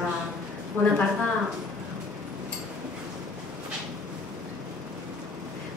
Uh, bona tarda.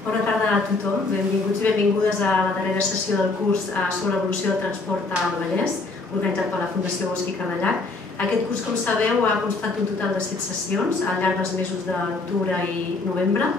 Bona tarda a tothom, benvinguts i benvingudes a la darrera sessió del curs uh, sobre l'evolució del transport al Vallès, organitzat per la Fundació Bosch i Cardellac. Aquest curs, com sabeu, ha constat un total de 7 sessions al llarg dels mesos d'octubre i novembre,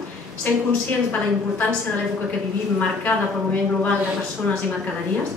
sent conscients de la importància de l'època que vivim marcada pel moviment global de persones i mercaderies,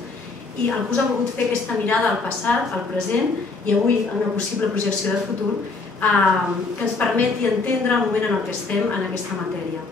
i curs ha volgut fer aquesta mirada al passat, al present i avui en una possible projecció de futur eh, que ens permeti entendre el moment en el que estem en aquesta matèria.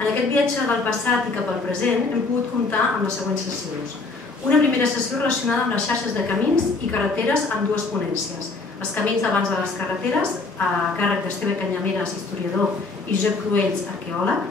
En aquest viatge del passat i cap al present hem pogut comptar amb les següents sessions. Una primera sessió relacionada amb les xarxes de camins i carreteres amb dues ponències. Els camins d'abans de les carreteres, a càrrec d'Esteve Canyameres, historiador, i Josep Cruells, arqueòleg,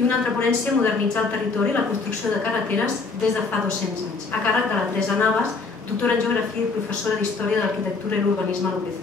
i una altra ponència modernitzar el territori i la construcció de carreteres des de fa 200 anys, a càrrec de la Teresa Navas, doctora en Geografia i professora d'Història de l'Arquitectura i l'Urbanisme a l'UPC.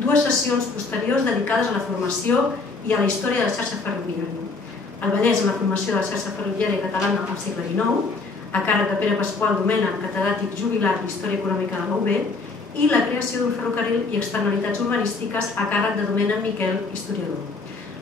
Dues sessions posteriors dedicades a la formació i a la història de la xarxa ferroviària. El Vallès en la formació de la xarxa ferroviària catalana al segle XIX, a càrrec de Pere Pasqual Domena, catedràtic jubilat d'Història Econòmica de la UB, i la creació d'un ferrocarril i externalitats urbanístiques a càrrec de Domena Miquel, historiador.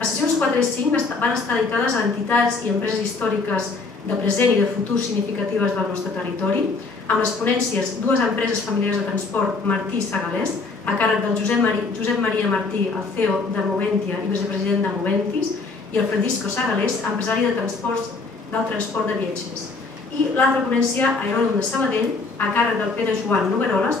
Les sessions 4 i 5 van estar dedicades a entitats i empreses històriques de present i de futur significatives del nostre territori, amb les ponències dues empreses familiars de transport Martí i Sagalès, a càrrec del Josep, Josep Maria Martí, el CEO de Moventia i vicepresident de Moventis, i el Francisco Sagalés, empresari de transports del transport de viatgers. I l'altra ponència, Aeròdrom de Sabadell, a càrrec del Pere Joan Nogueroles,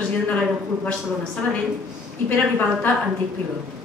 president de l'Aeroport Barcelona-Sabadell, i Pere Ribalta, antic pilot.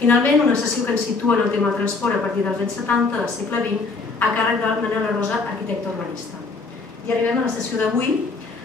Finalment, una sessió que ens situa en el tema del transport a partir dels anys 70 del segle XX a càrrec de Manel Rosa, arquitecte urbanista. I arribem a la sessió d'avui,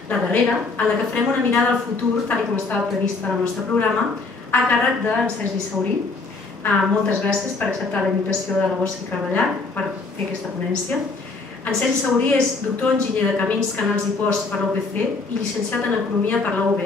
la darrera, en la que farem una mirada al futur, tal com estava prevista en el nostre programa, a càrrec d'en Sergi Saurí. Uh, moltes gràcies per acceptar la invitació de la Bosch i Carballar per fer aquesta ponència. En Sergi Saurí és doctor enginyer de camins, canals i ports per la UPC i llicenciat en Economia per la UB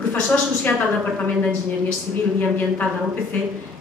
professor associat al Departament d'Enginyeria Civil i Ambiental de l'UPC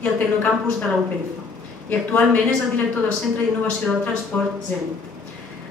i al Tecnocampus de la UPF. I actualment és el director del Centre d'Innovació del Transport Zenit.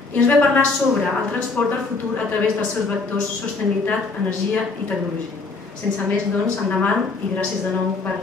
I ens ve a parlar sobre el transport del futur a través dels seus vectors sostenibilitat, energia i tecnologia. Sense més, doncs, endavant i gràcies de nou per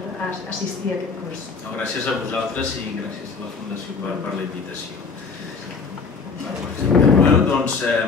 assistir a aquest curs. No, gràcies a vosaltres i gràcies a la Fundació per, per la invitació. Bueno, doncs, eh,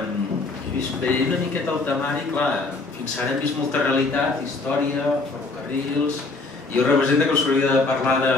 veient una miqueta el temari, clar, fins ara hem vist molta realitat, història, ferrocarrils... Jo representa que us hauria de parlar de,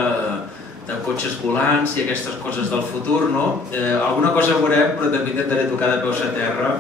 de cotxes volants i aquestes coses del futur, no? Eh, alguna cosa veurem, però també intentaré tocar de peus a terra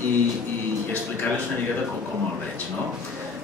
i, i, explicar-los una miqueta com, com el veig, no?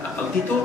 El títol,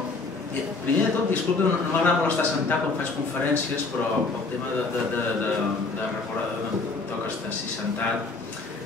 eh, primer de tot, disculpi, no, no m'agrada molt estar sentat quan faig conferències, però el tema de, de, de, de, de estar així sentat,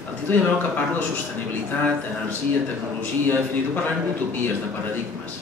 el títol ja veu que parla de sostenibilitat, energia, tecnologia, en fi, parlant d'utopies, de paradigmes.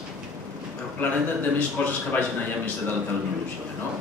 Parlarem de, de més coses que vagin allà més de la tecnologia, no?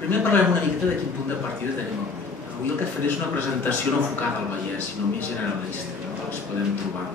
Primer parlem una miqueta de quin punt de partida tenim avui. Avui el que faré és una presentació no enfocada al Vallès, sinó més generalista, no? els podem trobar.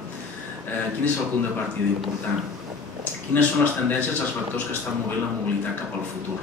Eh, quin és el punt de partida important? Quines són les tendències, els vectors que estan movent la mobilitat cap al futur?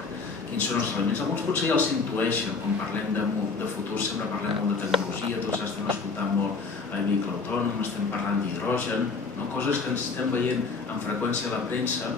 Quins són els elements. Alguns potser ja els intueixen, quan parlem de, de futur sempre parlem molt de tecnologia, tots estem escoltant molt el vehicle autònom, estem parlant d'hidrogen, no? coses que ens estem veient amb freqüència a la premsa,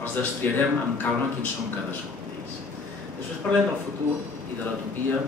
els destriarem amb calma quins són cadascun d'ells. Després parlem del futur i de l'utopia,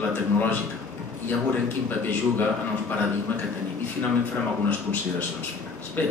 la tecnològica, i ja veurem quin paper juga en el paradigma que tenim. I finalment farem algunes consideracions finals. Bé,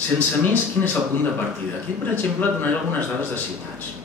sense més, quin és el punt de partida? Aquí, per exemple, donaré algunes dades de ciutats.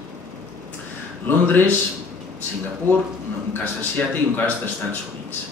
Londres, Singapur, un cas asiàtic i un cas d'Estats Units.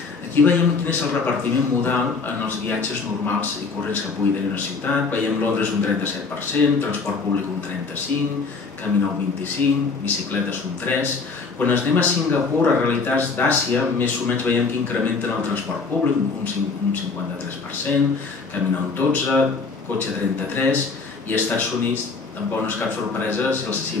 Aquí veiem quin és el repartiment modal en els viatges normals i corrents que pugui tenir una ciutat. Veiem Londres un 37%, transport públic un 35%, caminar un 25%, bicicletes un 3%. Quan anem a Singapur, a realitats d'Àsia, més o menys veiem que incrementen el transport públic un 53%, caminar un 12%, cotxe 33%, i als Estats Units tampoc no és cap sorpresa si, els, si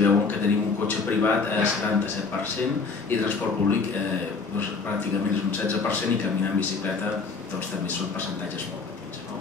veuen que tenim un cotxe privat a 77% i transport públic eh, doncs, pràcticament és un 16% i caminar en bicicleta doncs, també són percentatges molt petits. No?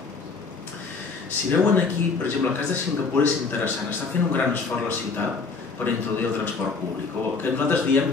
Si veuen aquí, per exemple, el cas de Singapur és interessant, està fent un gran esforç la ciutat per introduir el transport públic, o que nosaltres diem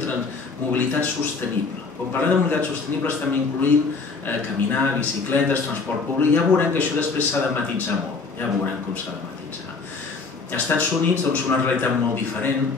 mobilitat sostenible. Quan parlem de mobilitat sostenible estem incluint eh, caminar, bicicletes, transport públic, ja veurem que això després s'ha de matitzar molt, ja veurem com s'ha de matitzar. Als Estats Units doncs, una realitat molt diferent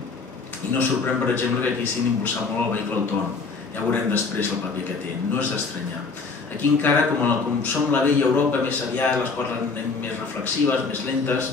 i no sorprèn, per exemple, que aquí s'hin impulsat molt el vehicle autònom. Ja veurem després el paper que té, no és d'estranyar. Aquí encara, com, la, com som la vella Europa més aviat, les coses anem més reflexives, més lentes,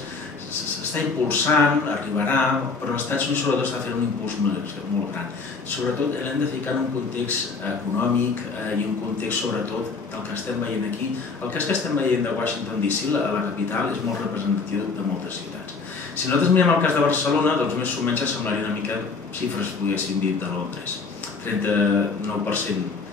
s'està impulsant, arribarà, però als Estats Units sobretot està fent un impuls molt, molt gran. Sobretot l'hem de ficar en un context econòmic eh, i un context sobretot del que estem veient aquí. El cas que estem veient de Washington DC, la, la capital, és molt representatiu de moltes ciutats. Si nosaltres mirem el cas de Barcelona, doncs més o menys semblaria una mica xifres, poguéssim dir, de Londres. 39%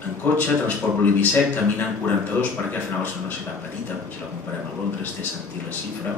en cotxe, transport públic 17, caminant 42, perquè al final és una ciutat petita, si la comparem a Londres té sentit la xifra,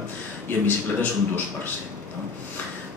i en bicicleta és un 2%. No?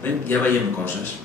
Bé, ja veiem coses.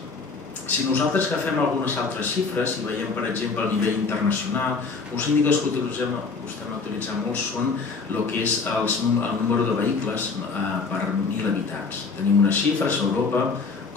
Si nosaltres agafem algunes altres xifres, si veiem, per exemple, a nivell internacional, uns indicadors que utilitzem, estem utilitzant molt són el que és els, el número de vehicles eh, per 1.000 habitants. Tenim unes xifres a Europa,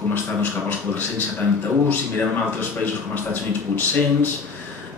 com està doncs, cap als 471, si mirem altres països com els Estats Units 800,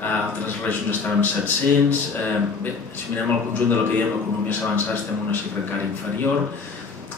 a altres regions estaven 700, eh, bé, si mirem el conjunt de lo que diem economies avançades estem en una xifra encara inferior,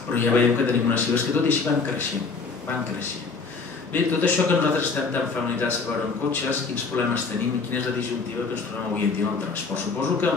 però ja veiem que tenim unes xifres que tot i així van creixent, van creixent. Bé, tot això que nosaltres estem tan familiaritzats a veure en cotxes, quins problemes tenim i quina és la disjuntiva que ens trobem avui en dia en el transport. Suposo que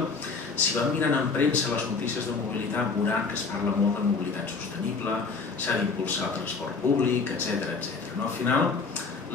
si vam mirant en premsa les notícies de mobilitat veuran que es parla molt de mobilitat sostenible, s'ha d'impulsar el transport públic, etc etc. No? Al final,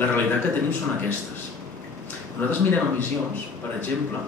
la realitat que tenim són aquestes nosaltres mirem emissions, per exemple,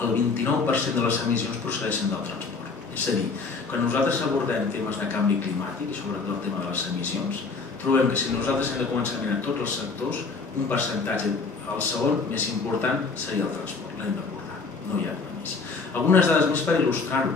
el 29% de les emissions procedeixen del transport. És a dir, quan nosaltres abordem temes de canvi climàtic, i sobretot el tema de les emissions, trobem que si nosaltres hem de començar a mirar tots els sectors, un percentatge, el segon més important seria el transport, l'hem d'abordar, no hi ha més. Algunes dades més per il·lustrar-ho,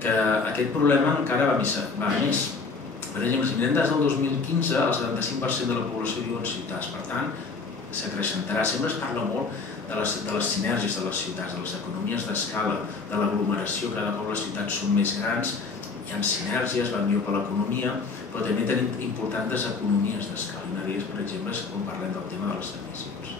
que aquest problema encara va més. Va més. Per exemple, si mirem des del 2015, el 75% de la població viu en ciutats, per tant, s'acrecentarà. Sempre es parla molt de les, de les sinergies de les ciutats, de les economies d'escala, de l'aglomeració, cada cop les ciutats són més grans, hi ha sinergies, van millor per l'economia, però també tenim importants economies d'escala. Una d'elles, per exemple, és quan parlem del tema de les emissions.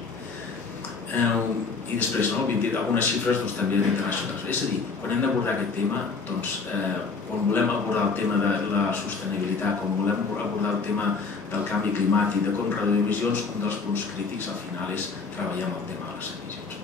Eh, I després, no, algunes xifres doncs, també internacionals. És a dir, quan hem d'abordar aquest tema, doncs, eh, quan volem abordar el tema de la sostenibilitat, quan volem abordar el tema del canvi climàtic, de com reduir emissions, un dels punts crítics al final és treballar amb el tema de les emissions.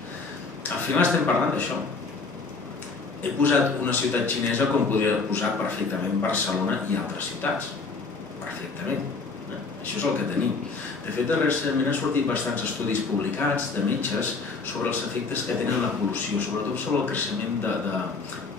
Al final estem parlant d'això. He posat una ciutat xinesa com podria posar perfectament Barcelona i altres ciutats. Perfectament. Eh? Això és el que tenim. De fet, recentment han sortit bastants estudis publicats de metges sobre els efectes que tenen la pol·lució, sobretot sobre el creixement de, de,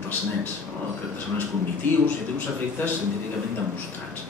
dels nens, els creixements cognitius, i té uns efectes científicament demostrats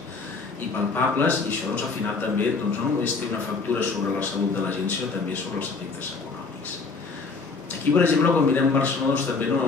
i palpables, i això doncs, al final també doncs, no només té una factura sobre la salut de la gent, sinó també sobre els efectes econòmics. Aquí, per exemple, quan mirem Barcelona, doncs, també no...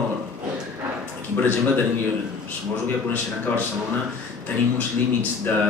Aquí, per exemple, tenim, suposo que ja coneixeran que Barcelona tenim uns límits de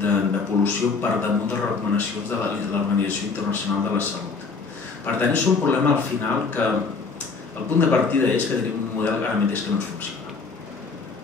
de, de pol·lució per damunt de recomanacions de l'Organització Internacional de la Salut. Per tant, és un problema al final que el punt de partida és que tenim un model que ara mateix que no ens funciona.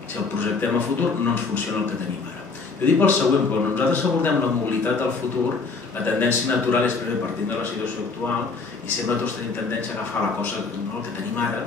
Si el projectem a futur, no ens funciona el que tenim ara. Jo dic pel següent, quan nosaltres abordem la mobilitat del futur, la tendència natural és primer partint de la situació actual i sempre tots tenim tendència a agafar la cosa no, el que tenim ara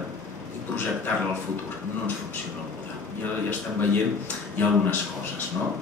i projectar-la al futur. No ens funciona el. Ja, ja estem veient hi ha algunes coses. No?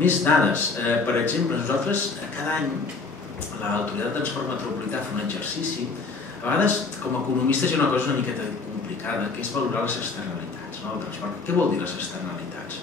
Més dades. Eh, per exemple, nosaltres cada any l'Autoritat de Transport Metropolità fa un exercici. A vegades, com a economistes, hi ha una cosa una miqueta complicada, que és valorar les externalitats no, del transport. Què vol dir les externalitats?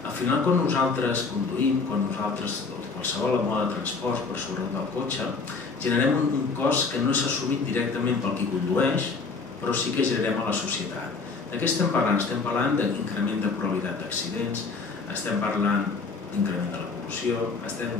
Al final, quan nosaltres conduïm, quan nosaltres, qualsevol moda de transport per sobre del cotxe, generem un, un cost que no és assumit directament pel qui condueix, però sí que generem a la societat. De què estem parlant? Estem parlant d'increment de probabilitat d'accidents, estem parlant d'increment de la pol·lució, estem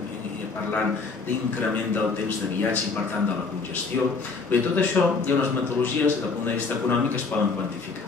parlant d'increment del temps de viatge i per tant de la congestió. Bé, tot això hi ha unes metodologies que del punt de vista econòmic es poden quantificar.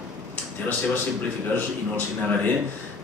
Té les seves simplificacions i no els hi negaré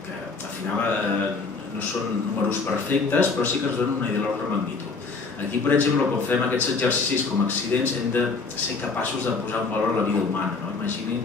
que al final eh, no són números perfectes, però sí que ens donen una idea de l'ordre magnitud. Aquí, per exemple, quan fem aquests exercicis com accidents, hem de ser capaços de posar un valor la vida humana. No? Imaginin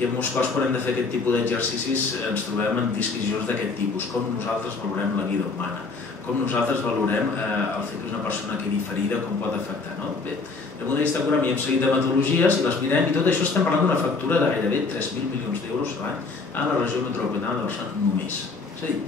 i en molts cops quan hem de fer aquest tipus d'exercicis ens trobem en discussions d'aquest tipus, com nosaltres valorem la vida humana, com nosaltres valorem eh, el fet que una persona quedi ferida, com pot afectar. No? Bé, de punt de vista econòmic hem seguit de metodologies i les mirem i tot això estem parlant d'una factura de gairebé 3.000 milions d'euros l'any a la regió metropolitana de Barcelona només. És a dir,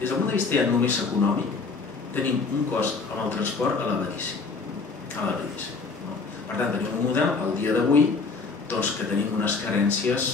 des del punt de vista ja només econòmic, tenim un cost amb el transport elevadíssim. elevadíssim no? Per tant, tenim un model, al dia d'avui, doncs, que tenim unes carències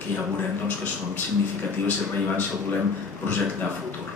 que ja veurem doncs, que són significatives i rellevants si volem projectar a futur.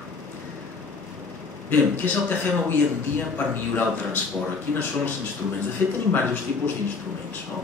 Bé, què és el que fem avui en dia per millorar el transport? Quines són els instruments? De fet, tenim diversos tipus d'instruments. No?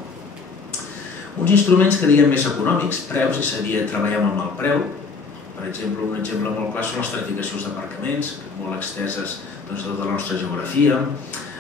Uns instruments que diem més econòmics, preus, és a dir, treballem amb el preu. Per exemple, un exemple molt clar són les stratificacions d'aparcaments, molt exteses doncs, de la nostra geografia.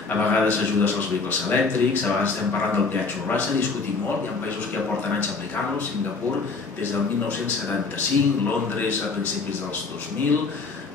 A vegades ajudes als vehicles elèctrics, a vegades estem parlant del peatge urbà, s'ha discutit molt, hi ha països que ja porten anys aplicant-lo, Singapur des del 1975, Londres a principis dels 2000,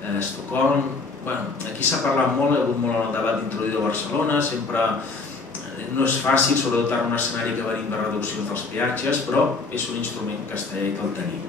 eh, Estocolm... Bueno, aquí s'ha parlat molt, ha hagut molt el debat d'introduir a Barcelona, sempre no és fàcil, sobretot en un escenari que venim de reducció dels peatges, però és un instrument que està que el tenim.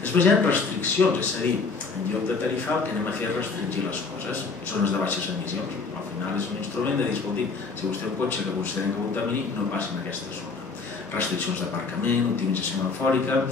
Després hi ha restriccions, és a dir, en lloc de tarifar el que anem a fer és restringir les coses, zones de baixes emissions. Al final és un instrument de dir, escolti, si vostè un cotxe que considerem que contamini, no passi en aquesta zona. Restriccions d'aparcament, optimització memfòrica,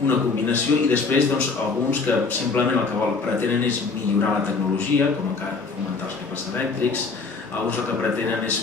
una combinació i després doncs, alguns que simplement el que vol, pretenen és millorar la tecnologia, com encara fomentar els vehicles elèctrics, alguns el que pretenen és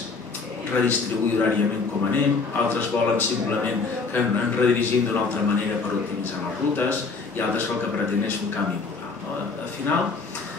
redistribuir horàriament com anem, altres volen simplement que ens redirigim d'una altra manera per optimitzar les rutes i altres que el que pretén és un canvi modal. No? Al final,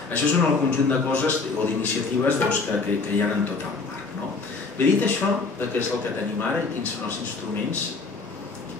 això són el conjunt de coses o d'iniciatives doncs, que, que, hi ha en tot el marc. No? Bé, dit això, de què és el que tenim ara i quins són els instruments,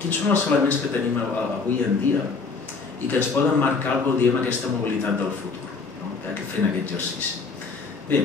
quins són els elements que tenim avui en dia i que ens poden marcar, el diem, aquesta mobilitat del futur, no? fent aquest exercici. Bé,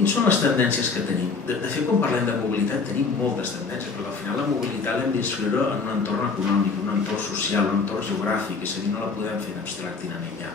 Quines són les tendències que tenim? De, de fet, quan parlem de mobilitat, tenim moltes tendències, perquè al final la mobilitat l'hem d'inscriure en un entorn econòmic, un entorn social, un entorn geogràfic, és a dir, no la podem fer abstracte i aïllar.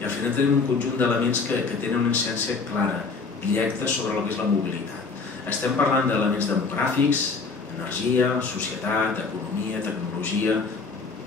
I al final tenim un conjunt d'elements que, que tenen una incidència clara, directa sobre el que és la mobilitat. Estem parlant d'elements demogràfics, energia, societat, economia, tecnologia,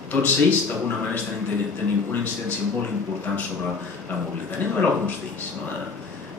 tots ells d'alguna manera estan tenint una incidència molt important sobre la mobilitat. Anem a veure alguns d'ells. No?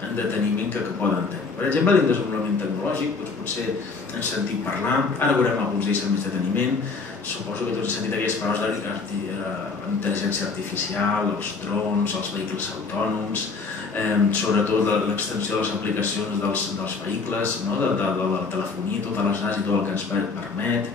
en deteniment que, que poden tenir. Per exemple, dins desenvolupament tecnològic, doncs potser hem sentit parlar, ara veurem alguns d'ells amb més deteniment, suposo que tots aquelles paraules d'intel·ligència artificial, els drons, els vehicles autònoms, eh, sobretot l'extensió de les aplicacions dels, dels vehicles, no? de, de, de la telefonia, totes les dades i tot el que ens permet,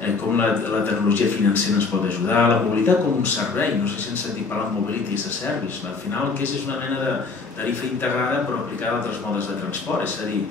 eh, com la, la tecnologia financera ens pot ajudar, la mobilitat com un servei, no sé si hem sentit parlar de mobility as a service, al final el que és és una mena de tarifa integrada però aplicada a altres modes de transport, és a dir,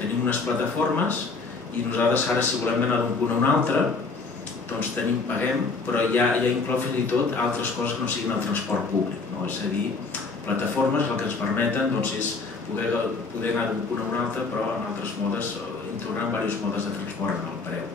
tenim unes plataformes i nosaltres ara si volem anar d'un punt a un altre, doncs tenim, paguem, però ja, ja inclou fins i tot altres coses que no siguin el transport públic, no? és a dir, plataformes el que ens permeten doncs, és poder, poder anar d'un punt a un altre però en altres modes, integrant diversos modes de transport en el preu.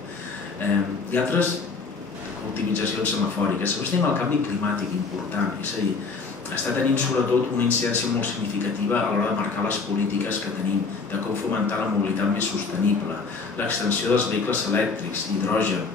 Eh, I altres optimitzacions semafòriques. Després tenim el canvi climàtic important, és a dir, està tenint sobretot una incidència molt significativa a l'hora de marcar les polítiques que tenim, de com fomentar la mobilitat més sostenible, l'extensió dels vehicles elèctrics, hidrogen.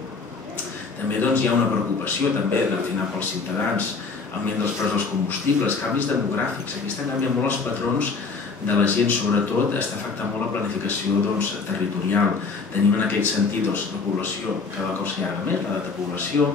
També doncs, hi ha una preocupació també al final pels ciutadans, augment dels preus dels combustibles, canvis demogràfics. Aquí estan canviant molt els patrons de la gent, sobretot, està afectant molt la planificació doncs, territorial. Tenim en aquest sentit doncs, la població cada cop s'allarga més, la de població,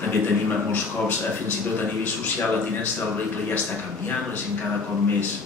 també tenim molts cops, eh, fins i tot a nivell social, la tinença del vehicle ja està canviant, la gent cada cop més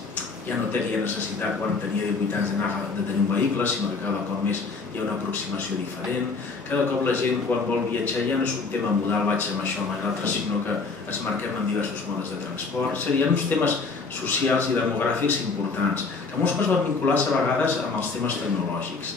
ja no aquella necessitat quan tenia 18 anys d'anar de tenir un vehicle, sinó que cada cop més hi ha una aproximació diferent. Cada cop la gent quan vol viatjar ja no és un tema modal, vaig amb això, amb l'altre, sinó que es marquem en diversos modes de transport. Serien uns temes socials i demogràfics importants, que molts cops van vinculats a vegades amb els temes tecnològics.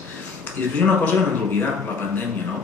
I després hi ha una cosa que no hem d'oblidar, la pandèmia, no?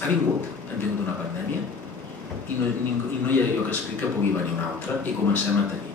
Ha vingut, hem tingut una pandèmia, i no, i no hi ha lloc escrit que pugui venir una altra i comencem a tenir.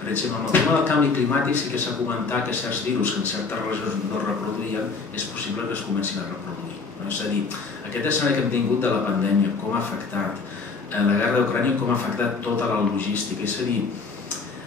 Per exemple, amb el tema del canvi climàtic sí que s'ha comentat que certs virus que en certes regions no es reproduïen és possible que es comencin a reproduir. És a dir, aquest escenari que hem tingut de la pandèmia, com ha afectat eh, la guerra d'Ucrània, com ha afectat tota la logística. És a dir,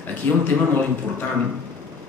aquí hi ha un tema molt important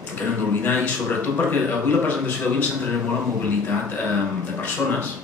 que no hem d'oblidar i sobretot perquè avui la presentació d'avui ens centrarem molt en mobilitat eh, de persones,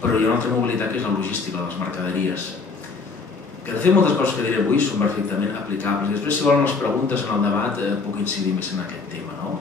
però hi ha una altra mobilitat que és la logística, les mercaderies que de fet moltes coses que diré avui són perfectament aplicables. Després, si volen les preguntes en el debat, eh, puc incidir més en aquest tema. No?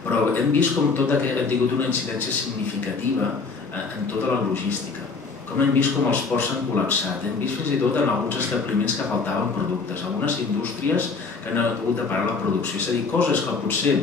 Però hem vist com tot aquest, hem tingut una incidència significativa eh, en tota la logística. com hem vist com els ports s'han col·lapsat, hem vist fins i tot en alguns establiments que faltaven productes, algunes indústries que han hagut de parar la producció, és a dir, coses que potser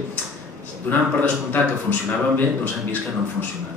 donaven per descomptat que funcionaven bé, doncs hem vist que no han funcionat.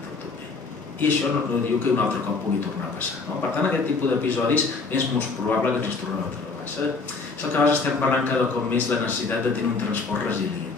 I això no, no diu que un altre cop pugui tornar a passar. No? Per tant, aquest tipus d'episodis és molt probable que ens tornem a trobar. És el que a vegades estem parlant cada cop més, la necessitat de tenir un transport resilient.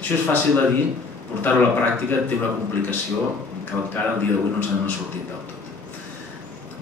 Això és fàcil de dir, portar-ho a la pràctica té una complicació que encara al dia d'avui no ens n'han sortit del tot.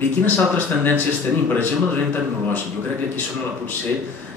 Bé, quines altres tendències tenim? Per exemple, el tecnològic. Jo crec que aquí són, potser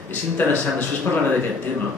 és interessant, després parlaré d'aquest tema,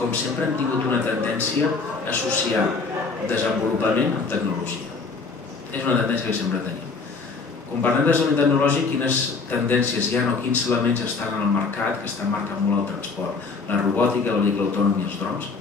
com sempre hem tingut una tendència a associar desenvolupament amb tecnologia. És una tendència que sempre tenim. Quan parlem de desenvolupament tecnològic, quines tendències hi ha o quins elements estan en el mercat que estan marcant molt el transport? La robòtica, el vehicle autònom i els drons.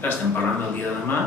Clar, estem parlant del dia de demà,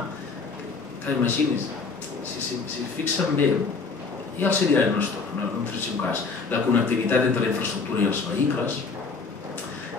que imagini's, si, si, si fixen bé, ja els diré una estona, no en un cas, la connectivitat entre la infraestructura i els vehicles,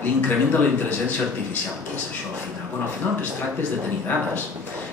l'increment de la intel·ligència artificial. Què és això al final? Bueno, al final el que es tracta és de tenir dades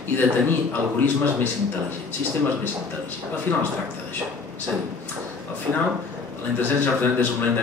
i de tenir algoritmes més intel·ligents, sistemes més intel·ligents. Al final es tracta d'això. És a dir, al final la intel·ligència artificial és un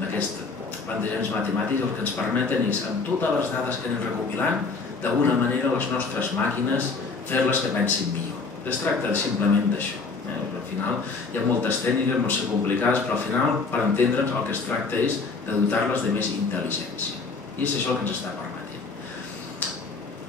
d'aquests plantejaments matemàtics el que ens permeten és, amb totes les dades que anem recopilant, d'alguna manera les nostres màquines fer-les que pensin millor. Es tracta simplement d'això. Eh? Al final hi ha moltes tècniques, molt ser complicades, però al final, per entendre'ns, el que es tracta és de dotar-les de més intel·ligència. I és això el que ens està permetent.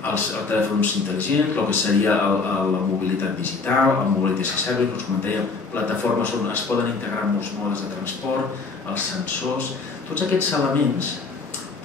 Els, els telèfons intel·ligents, el que seria el, el, la mobilitat digital, el mobility accessible, com com dèiem, plataformes on es poden integrar molts modes de transport, els sensors, tots aquests elements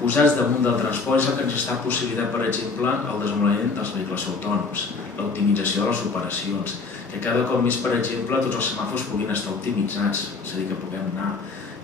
posats damunt del transport és el que ens està possibilitat, per exemple, el desenvolupament dels vehicles autònoms, l'optimització de les operacions, que cada cop més, per exemple, tots els semàfors puguin estar optimitzats, és a dir, que puguem anar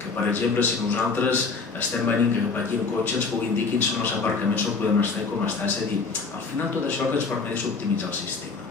que, per exemple, si nosaltres estem venint cap aquí en cotxe, ens puguin dir quins són els aparcaments on podem estar i com està. És a dir, al final tot això que ens permet és optimitzar el sistema.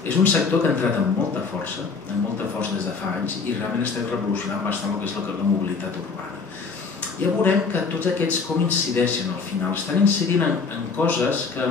És un sector que ha entrat amb molta força, amb molta força des de fa anys, i realment estem revolucionant bastant el que és la, la mobilitat urbana. Ja veurem que tots aquests com incideixen al final. Estan incidint en, en coses que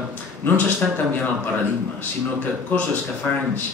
no ens estan canviant el paradigma, sinó que coses que fa anys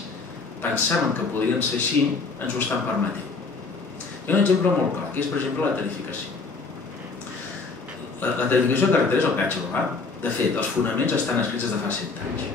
pensàvem que podrien ser així, ens ho estan permetent. Hi ha un exemple molt clar, que és, per exemple, la tarificació. La, la tarificació de carretera és el peatge legal. De fet, els fonaments estan escrits des de fa 100 anys.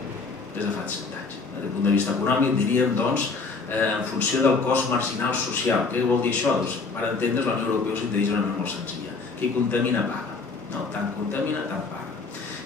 Des de fa 100 anys. Des del punt de vista econòmic, diríem, doncs, eh, en funció del cost marginal social. Què vol dir això? Doncs, per entendre's, la Unió Europea s'interessa una molt senzilla. Qui contamina paga. No? Tant contamina, tant paga.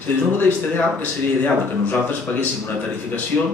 És a dir, des d'un punt de vista ideal, que seria ideal que nosaltres paguéssim una tarificació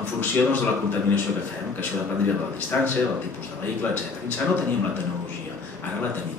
en funció doncs, de la contaminació que fem, que això dependria de la distància, del tipus de vehicle, etc. Fins ara no teníem la tecnologia, ara la tenim.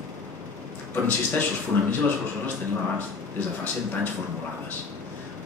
Però insisteixo, els fonaments i les solucions les tenim abans, des de fa 100 anys formulades.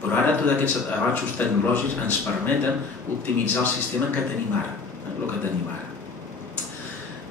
Però ara tots aquests avanços tecnològics ens permeten optimitzar el sistema que tenim ara, eh, el que tenim ara.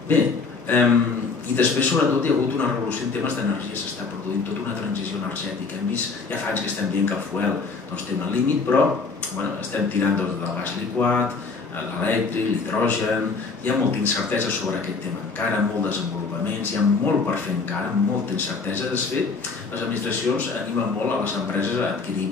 Bé, eh, i després, sobretot, hi ha hagut una revolució en temes d'energia, s'està produint tota una transició energètica. Hem vist, ja fa anys que estem dient que el fuel doncs, té un límit, però bueno, estem tirant doncs, del gas liquat, l'elèctric, l'hidrogen, hi ha molta incertesa sobre aquest tema encara, molt desenvolupaments, hi ha molt per fer encara, molta incertesa. De fet, les administracions animen molt a les empreses a adquirir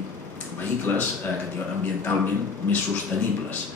vehicles eh, que diuen ambientalment més sostenibles.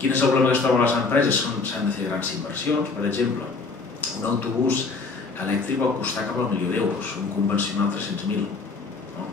Quin és el problema que es troben les empreses? S'han de fer grans inversions, per exemple, un autobús elèctric pot costar cap al milió d'euros, un convencional 300.000. No?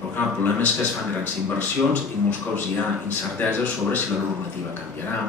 Però clar, el problema és que es fan grans inversions i molts cops hi ha incertesa sobre si la normativa canviarà,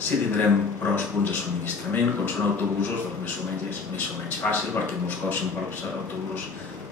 si tindrem prou punts de subministrament, quan són autobusos doncs més o menys és més o menys fàcil perquè molts cops són per autobusos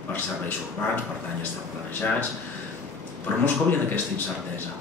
per serveis urbans, per tant ja estan planejats, però molts cops hi ha aquesta incertesa.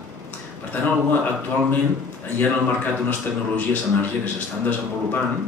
Per tant, actualment hi ha en el mercat unes tecnologies d'energia que s'estan desenvolupant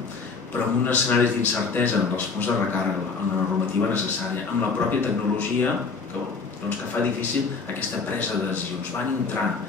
però amb uns escenaris d'incertesa en els punts de recàrrega, en la normativa necessària, amb la pròpia tecnologia que, doncs, que fa difícil aquesta presa de decisions. Van entrant.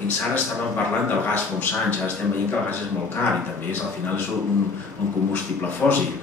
Fins ara estàvem parlant del gas fa uns anys, ara estem veient que el gas és molt car i també és, al final és un, un combustible fòssil.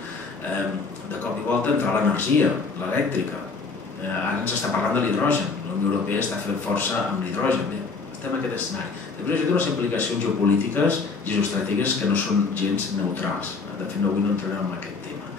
De cop i volta entra l'energia, l'elèctrica. Eh, ara ens està parlant de l'hidrogen. La Unió Europea està fent força amb l'hidrogen. Estem en aquest escenari. Després hi ha unes implicacions geopolítiques i geoestratègiques que no són gens neutrals de fet avui no entrarem en aquest tema.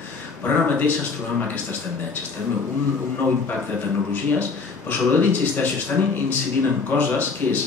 Però ara mateix ens trobem amb aquestes tendències, tenim un, un nou impacte de tecnologies, però sobretot insisteixo, estan incidint en coses que és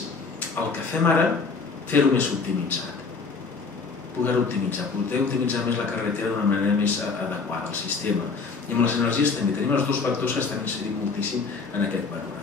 el que fem ara, fer-ho més optimitzat. poder optimitzar, poder optimitzar més la carretera d'una manera més adequada al sistema. I amb les energies també tenim els dos factors que estan incidint moltíssim en aquest panorama.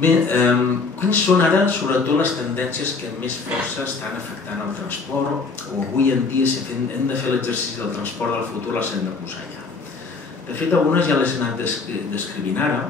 Bé, eh, quines són ara, sobretot, les tendències que més força estan afectant el transport o avui en dia, si hem de fer l'exercici del transport del futur, les hem de posar ja. De fet, algunes ja les he anat descrivint ara.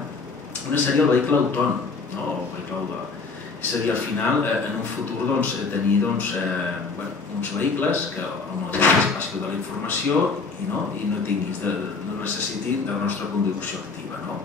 Una seria el vehicle autònom, no? el vehicle autònom és a dir, al final, eh, en un futur, doncs, eh, tenir doncs, eh, bueno, uns vehicles que on no tinguis passió de la informació i no, i no tinguis, de, no necessitin de la nostra conducció activa. No?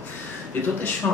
I tot això,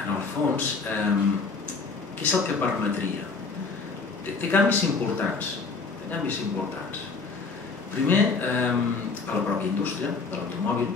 en el fons, què és el que permetria? Té, canvis importants, té canvis importants. Primer, a la pròpia indústria de l'automòbil,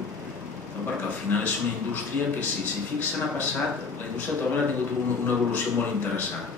perquè al final és una indústria que si s'hi fixen ha passat, la indústria automòbil ha tingut un, una evolució molt interessant.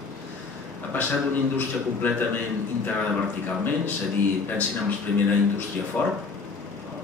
Ha passat d'una indústria completament integrada verticalment, és a dir, pensin en la primera indústria Ford,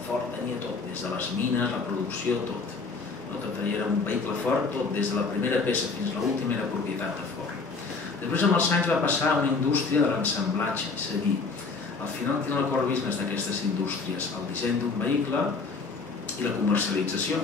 Ford tenia tot, des de les mines, la producció, tot. No? Tot era un vehicle fort, tot, des de la primera peça fins a l'última era propietat de Ford. Després amb els anys va passar a una indústria de l'ensamblatge, és a dir, al final tenen el core business d'aquestes indústries, el disseny d'un vehicle, i la comercialització.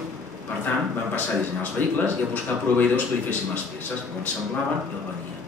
Per tant, van passar a dissenyar els vehicles i a buscar proveïdors que li fessin les peces, que quan semblaven i el venien.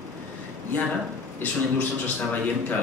I ara és una indústria on s'està veient que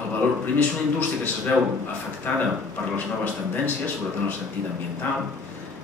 el valor, primer és una indústria que es veu afectada per les noves tendències, sobretot en el sentit ambiental,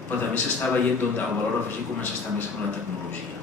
però també s'està veient on el valor afegit comença a estar més amb la tecnologia.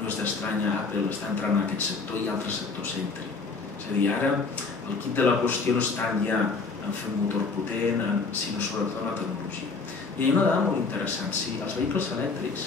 No és d'estranya, Apple està entrant en aquest sector i altres sectors entrin. És a dir, ara el kit de la qüestió no és tant ja en fer un motor potent, en, sinó sobretot en la tecnologia. I hi ha una dada molt interessant, si els vehicles elèctrics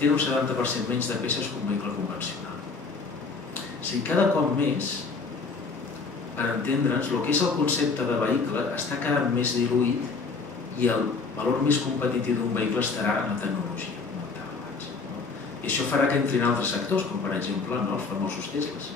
tenen un 70% menys de peces que un vehicle convencional. O sigui, cada cop més, per entendre'ns, el que és el concepte de vehicle està cada més diluït i el valor més competitiu d'un vehicle estarà en la tecnologia. I això farà que entrin altres sectors, com per exemple no, els famosos Teslas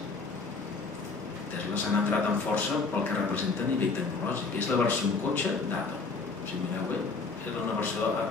Tesla s'han entrat amb força pel que representa a nivell tecnològic. És la versió un cotxe d'Atom. Si mireu bé, és una versió de,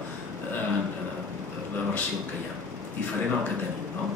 de, de, de versió que hi ha, diferent al que tenim. No?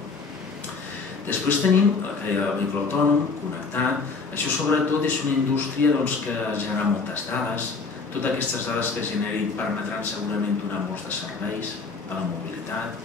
Després tenim el vehicle autònom, connectat. Això sobretot és una indústria doncs, que genera moltes dades. Totes aquestes dades que generi permetran segurament donar molts de serveis a la mobilitat.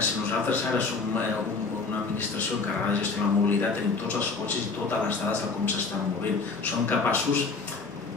Si nosaltres ara som eh, un una administració encarregada de gestionar la mobilitat, tenim tots els cotxes i totes les dades de com s'estan movent. Som capaços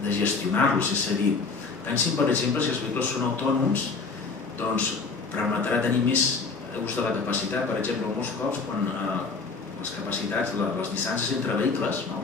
de gestionar-los, és a dir, pensin, per exemple, si els vehicles són autònoms, doncs permetrà tenir més ús de la capacitat. Per exemple, molts cops, quan eh, les capacitats, les distàncies entre vehicles, no?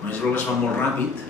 quan els vehicles van molt ràpid,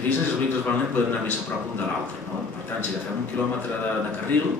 si es els vehicles van lent podem anar més a prop un de l'altre. No? Per tant, si agafem un quilòmetre de, de carril,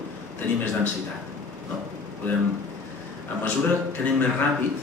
tenim més densitat. No? Podem a mesura que anem més ràpid,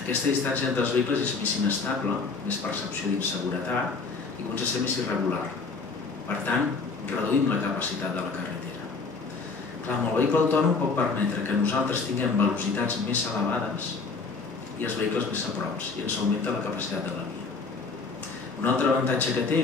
aquesta distància entre els vehicles és més inestable, més percepció d'inseguretat i comença a ser més irregular. Per tant, reduïm la capacitat de la carretera. Clar, amb el vehicle autònom pot permetre que nosaltres tinguem velocitats més elevades i els vehicles més a props i ens augmenta la capacitat de la via. Un altre avantatge que té,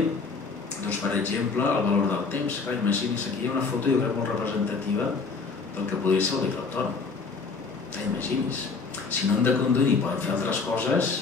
doncs, per exemple, el valor del temps. Imagini's, aquí hi ha una foto jo crec molt representativa del que podria ser el vehicle autònom imaginis, si no hem de conduir i poden fer altres coses,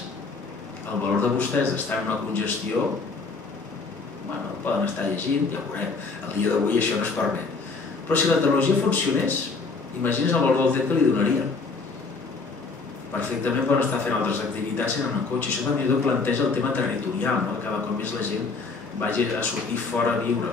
el valor de vostès d'estar en una congestió, bueno, poden estar llegint, ja ho veurem, el dia d'avui això no es permet. Però si la tecnologia funcionés, imagines el valor del temps que li donaria. Perfectament poden estar fent altres activitats en el cotxe. Això també planteja el tema territorial, no? cada cop més la gent vagi a sortir fora a viure.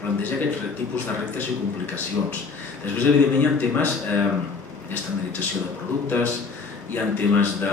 Planteja aquests tipus de reptes i complicacions. Després, evidentment, hi ha temes eh, d'estandardització de productes, hi ha temes de,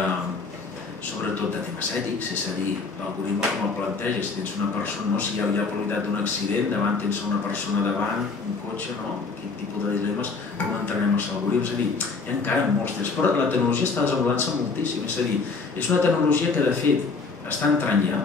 sobretot de temes ètics, és a dir, l'algoritme com el si tens una persona, no, si hi ha, hi ha probabilitat d'un accident, davant tens una persona davant, un cotxe, no? quin tipus de dilemes, com entrenem els algoritmes, és a dir, hi ha encara molts temps, però la tecnologia està desenvolupant-se moltíssim, és a dir, és una tecnologia que de fet està entrant ja,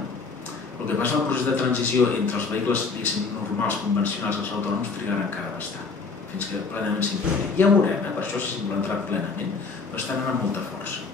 el que passa en el procés de transició entre els vehicles normals, convencionals i els autònoms trigarà encara bastant fins que plenament s'implementi. Ja veurem, eh? per això si s'implementarà plenament, però estan anant molta força.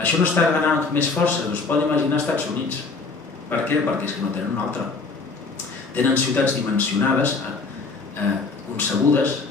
Això no està ganant més força, doncs pot imaginar als Estats Units. Per què? Perquè és que no tenen una altra. Tenen ciutats dimensionades, eh, eh, concebudes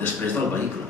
després del vehicle.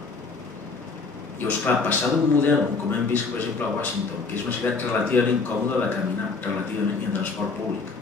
Llavors, clar, passar d'un model, com hem vist, per exemple, a Washington, que és una ciutat relativament còmoda de caminar, relativament, i en transport públic,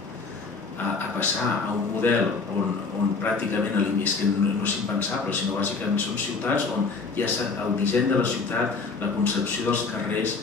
a, a passar a un model on, on pràcticament és que no, no és impensable, sinó bàsicament són ciutats on ja el disseny de la ciutat, la concepció dels carrers,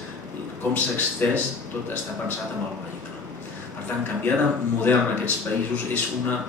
com s'ha extès, tot està pensat amb el vehicle. Per tant, canviar de model en aquests països és una...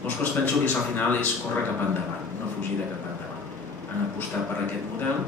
Molts cops penso que al final és córrer cap endavant, una fugida cap endavant. Han apostat per aquest model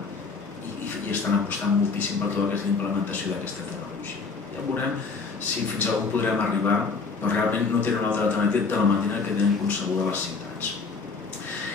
i, i estan apostant moltíssim per tota aquesta implementació d'aquesta tecnologia. Ja veurem si fins a on podrem arribar, però realment no tenen una altra alternativa de la manera que tenen concebuda les ciutats.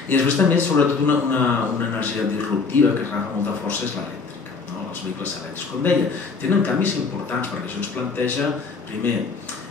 I després també, sobretot, una, una, una energia disruptiva que agafa molta força és l'elèctrica, no? els vehicles elèctrics. Com deia, tenen canvis importants perquè això ens planteja, primer,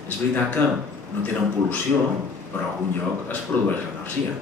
és veritat que no tenen pol·lució, però a algun lloc es produeix l'energia.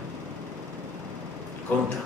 Compte,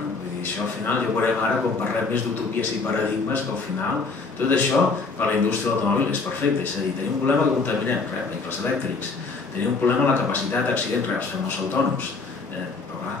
no? Vull dir, això al final ja veurem ara quan parlem més d'utopies i paradigmes que al final tot això per a la indústria automòbil és perfecte, és a dir, tenim un problema que contaminem, res, vehicles elèctrics, tenim un problema amb la capacitat d'accidents, res, els fem els autònoms, eh, però clar,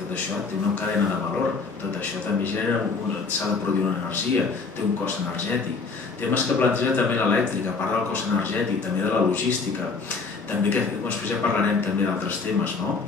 tot, això té una cadena de valor, tot això també genera, s'ha de produir una energia, té un cost energètic. Temes que planteja també l'elèctrica, parla del cost energètic, també de la logística, també que després ja parlarem també d'altres temes, no?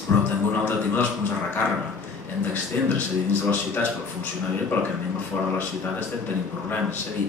però també un altre tema dels punts de recàrrega hem d'extendre, és a dir, dins de les ciutats pot funcionar bé, però que anem a fora de la ciutat estem tenint problemes, és a dir,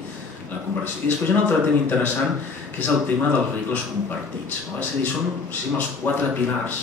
la conversió. I després hi ha un altre tema interessant, que és el tema dels vehicles compartits. No? És a dir, són si els quatre pilars,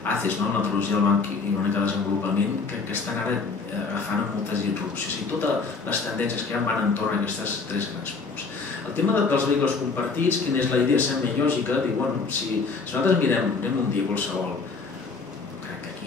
ACES, no? metodologia del banc i una de desenvolupament, que, que estan ara eh, agafant moltes disrupcions. O sigui, totes les tendències que ha van entorn a aquestes tres grans punts. El tema dels vehicles compartits, quina és la idea semi-lògica, diu, bueno, si, si nosaltres mirem, anem un dia qualsevol,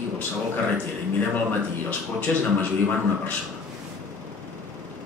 aquí, qualsevol carretera, i mirem al matí els cotxes i la majoria van una persona.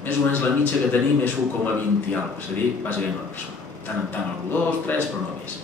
Més o menys la mitja que tenim és 1,20 i alguna és a dir, bàsicament una persona. Tant en tant algú, dos, tres, però no més.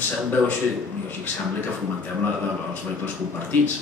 Em veu això, lògic, sembla que fomentem la, la, els vehicles compartits.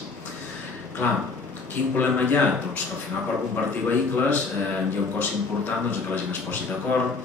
Clar, quin problema hi ha? Doncs al final per compartir vehicles eh, hi ha un cost important doncs, que la gent es posi d'acord,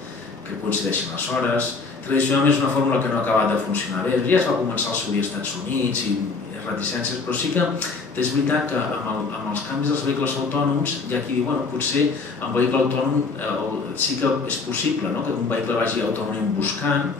que coincideixin les hores. Tradicionalment és una fórmula que no ha acabat de funcionar bé. Ja es va començar al seu dia als Estats Units i reticències, però sí que és veritat que amb, el, amb els canvis dels vehicles autònoms hi ha qui diu, bueno, potser amb vehicle autònom eh, sí que és possible no? que un vehicle vagi autònomament buscant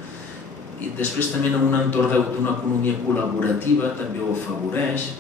i després també en un entorn d'una economia col·laborativa també ho afavoreix.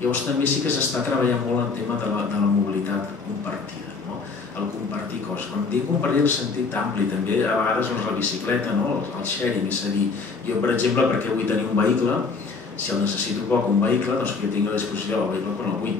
Llavors també sí que s'està treballant molt el tema de la, de la mobilitat compartida, no? el compartir coses. Quan dic compartir en el sentit ampli, també a vegades doncs, la bicicleta, no? el sharing, és a dir, jo per exemple perquè vull tenir un vehicle, si el necessito poc un vehicle, doncs que tingui a disposició el vehicle quan el vull.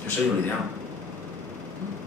Això seria l'ideal.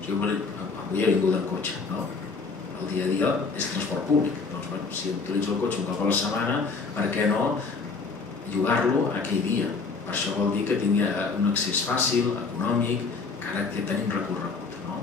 Jo avui he vingut en cotxe, no? El dia a dia és transport públic. Doncs, bueno, si utilitzo el cotxe un cop a la setmana, per què no llogar-lo aquell dia? Per això vol dir que tingui eh, un accés fàcil, econòmic, que tenim recorregut. No?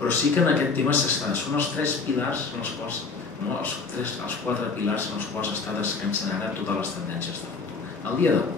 Però sí que en aquest tema s'està, són els tres pilars en els quals, no? els, tres, els quatre pilars en els quals està descansant ara totes les tendències de al dia d'avui.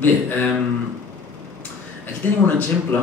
Bé, eh, aquí tenim un exemple,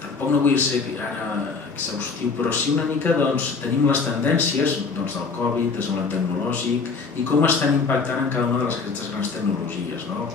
tampoc no vull ser ara exhaustiu, però sí una mica doncs, tenim les tendències doncs, del Covid, desenvolupament tecnològic i com estan impactant en cada una de les aquestes grans tecnologies. No?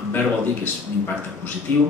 En verd vol dir que és un impacte positiu,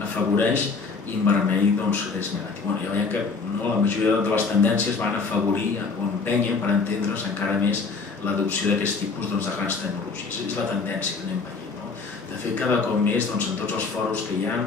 l'afavoreix, i en vermell doncs, és negatiu. Bueno, ja veiem que no, la majoria de les tendències van afavorir o empenyen per entendre's encara més l'adopció d'aquest tipus doncs, de grans tecnologies. És la tendència que anem veient. No? De fet, cada cop més, doncs, en tots els foros que hi ha,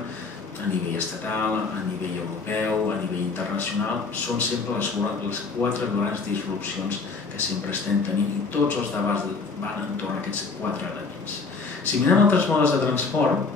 a nivell estatal, a nivell europeu, a nivell internacional, són sempre les, les quatre grans disrupcions que sempre estem tenint i tots els debats van entorn a aquests quatre elements. Si mirem altres modes de transport,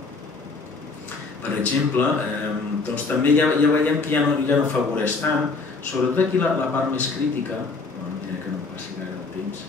per exemple, eh, doncs també ja, ja veiem que ja no, ja no afavoreix tant, sobretot aquí la, la part més crítica, bueno, diré que no passi gaire el temps,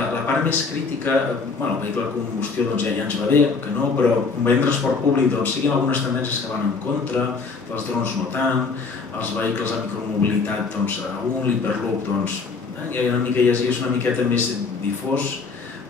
la, part més crítica, bueno, el vehicle de combustió doncs, ja, ja ens va bé, que no, però un vehicle de transport públic doncs, siguin algunes tendències que van en contra, els drons no tant, els vehicles de micromobilitat, doncs, un l'hiperloop, doncs, eh, ja, una mica, ja és una miqueta més difós,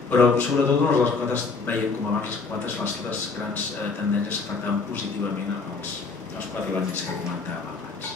però sobretot doncs, les quatre veiem com abans les quatre les, grans eh, tendències que afectaven positivament els, els quatre elements que comentàvem abans.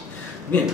Bé,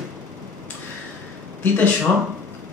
dit això,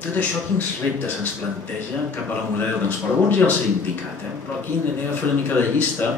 tot això quins reptes ens planteja cap a la model de transport? Alguns ja els he indicat, eh? però aquí anem a fer una mica de llista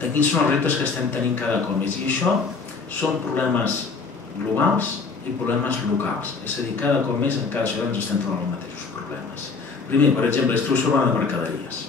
de quins són els reptes que estem tenint cada cop més. I això són problemes globals i problemes locals. És a dir, cada cop més en cada ciutat ens estem trobant els mateixos problemes. Primer, per exemple, distribució urbana de mercaderies.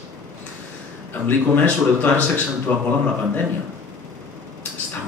Amb l'e-commerce, sobretot ara s'ha accentuat molt amb la pandèmia.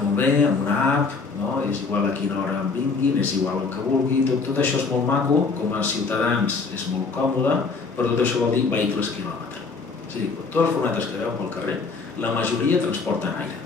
Molt bé, amb una app, no? és igual a quina hora em vinguin, és igual el que vulgui, tot, tot això és molt maco, com a ciutadans és molt còmode, però tot això vol dir vehicles quilòmetre. És a dir, totes les furgonetes que veu pel carrer, la majoria transporten aire.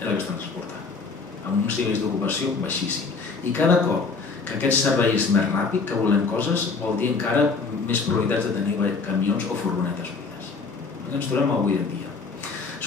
És el que estan transportant, amb uns nivells d'ocupació baixíssim. I cada cop que aquest servei és més ràpid, que volem coses, vol dir encara més probabilitats de tenir camions o furgonetes buides. Ens trobem avui en dia.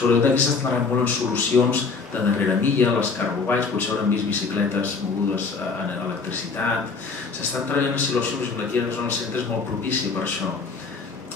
Sobretot aquí s'estan treballant molt en solucions de darrere milla, les cargovalls, potser hauran vist bicicletes mogudes en electricitat. S'estan treballant en solucions, per aquí a la zona centre és molt propici per això.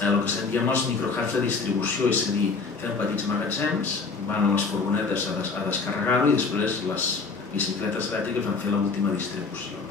Eh, el que se'n diem els microhubs de distribució, és a dir, fem petits magatzems, van a les furgonetes a, des a descarregar-ho i després les bicicletes elèctriques van fer l'última distribució.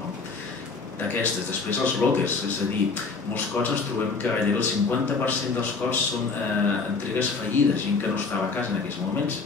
D'aquestes, després els lockers, és a dir, molts cops ens trobem que gairebé el 50% dels cops són eh, entregues fallides, gent que no estava a casa en aquells moments,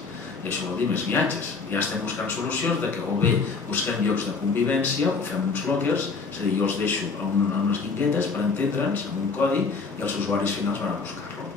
i això vol dir més viatges. Ja estem buscant solucions de que o bé busquem llocs de convivència o fem uns lockers, és a dir, jo els deixo a unes guinguetes per entendre'ns, amb un codi, i els usuaris finals van a buscar-lo.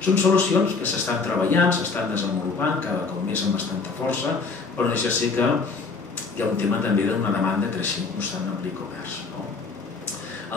Són solucions que s'estan treballant, s'estan desenvolupant, cada cop més amb bastanta força, però deixa ser que ha un tema també d'una demanda creixent constant en l'e-commerce. No?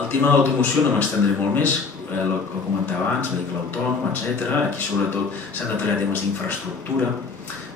El tema de l'automoció no m'estendré molt més, eh, el que comentava abans, vehicle autònom, etc. Aquí sobretot s'han de treballar temes d'infraestructura,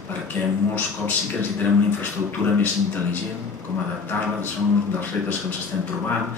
perquè molts cops sí que necessitarem una infraestructura més intel·ligent, com adaptar-la, són un dels reptes que ens estem trobant.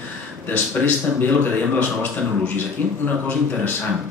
Després també el que dèiem de les noves tecnologies. Aquí una cosa interessant.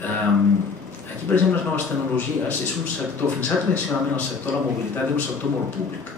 Aquí, per exemple, les noves tecnologies és un sector, fins ara tradicionalment el sector de la mobilitat és un sector molt públic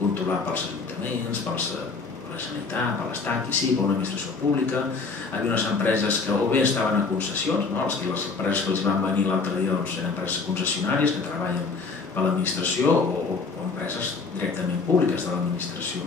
controlat pels ajuntaments, pels, per la Generalitat, per l'Estat, i sí, per una administració pública. Hi havia unes empreses que o bé estaven a concessions, no? les, les empreses que els van venir l'altre dia doncs, eren empreses concessionàries que treballen per l'administració o, o empreses directament públiques de l'administració,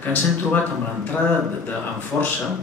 que ens hem trobat amb l'entrada amb força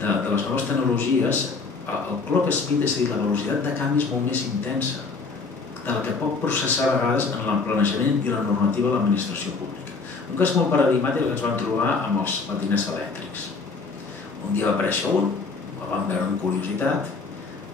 de, de les noves tecnologies el clock speed, és a dir, la velocitat de canvi és molt més intensa del que pot processar a vegades en el planejament i la normativa de l'administració pública. Un cas molt paradigmàtic que ens vam trobar amb els patinets elèctrics. Un dia va aparèixer un, el vam veure amb curiositat,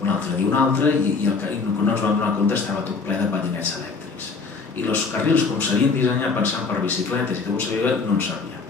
un altre dia un altre, i, i, el, i no ens vam donar compte estava tot ple de patinets elèctrics. I els carrils, com s'havien dissenyat pensant per bicicletes i tot sabia, no en sabia.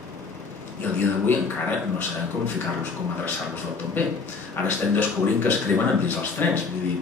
I el dia d'avui encara no sabem com ficar-los, com adreçar-los del tot bé. Ara estem descobrint que es cremen dins els trens. Vull dir,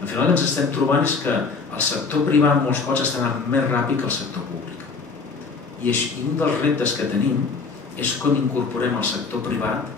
al final el que ens estem trobant és que el sector privat molts cops està anant més ràpid que el sector públic. I, un dels reptes que tenim és com incorporem el sector privat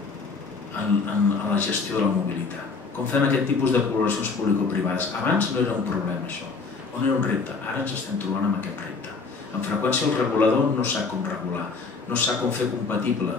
en, en, en la gestió de la mobilitat. Com fem aquest tipus de col·laboracions público-privades? Abans no era un problema això, on era un repte, ara ens estem trobant amb aquest repte. En freqüència el regulador no sap com regular, no sap com fer compatible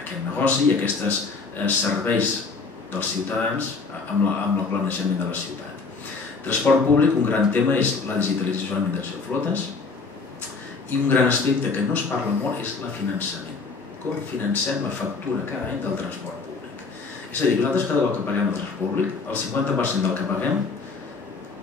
aquest negoci i aquests eh, serveis dels ciutadans amb, la, amb el planejament de la ciutat. Transport públic, un gran tema és la digitalització de la de flotes, i un gran aspecte que no es parla molt és la finançament. Com financem la factura cada any del transport públic. És a dir, nosaltres cada cop que paguem el transport públic, el 50% del que paguem,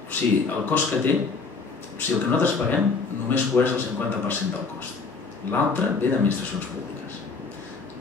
o sigui, el cost que té, o sigui, el que nosaltres paguem només cobreix el 50% del cost. L'altre ve d'administracions públiques.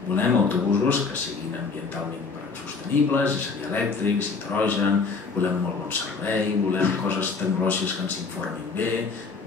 Volem autobusos que siguin ambientalment sostenibles, és a dir, elèctrics, hidrogen, volem molt bon servei, volem coses tecnològiques que ens informin bé,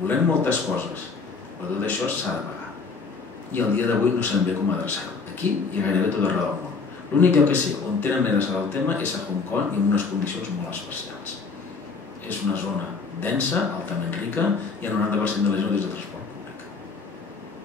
volem moltes coses però tot això s'ha de pagar. I el dia d'avui no sabem bé com adreçar-ho. Aquí i gairebé tot arreu del món. L'únic que sé on tenen més adreçat el tema és a Hong Kong i en unes condicions molt especials. És una zona densa, altament rica, i el 90% de la gent de transport públic.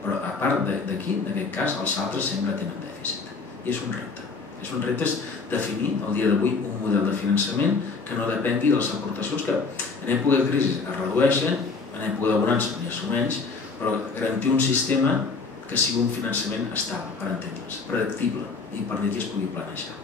Però a part d'aquí, d'aquest cas, els altres sempre tenen dèficit. I és un repte. És un repte és definir el dia d'avui un model de finançament que no depengui de les aportacions que en època de crisi es redueixen, en època de bonança ha menys, però garantir un sistema que sigui un finançament estable, per entendre's, predictible i per que es pugui planejar.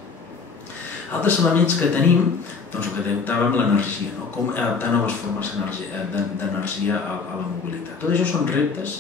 Altres elements que tenim, doncs el que detectàvem l'energia, no? com adaptar noves formes d'energia a, a la mobilitat. Tot això són reptes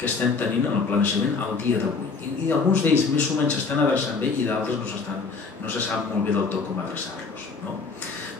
que estem tenint en el planejament al dia d'avui. I, I alguns d'ells més o menys s'estan adreçant bé i d'altres no, no se sap molt bé del tot com adreçar-los. No?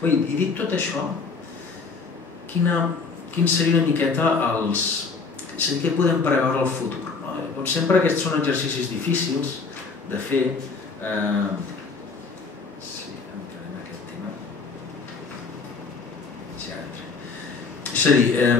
I dit tot això, quina, quins serien una miqueta els, és a dir, què podem preveure el futur? No? Doncs sempre aquests són exercicis difícils de fer. Eh, sí, entrem en aquest tema. És a dir, eh,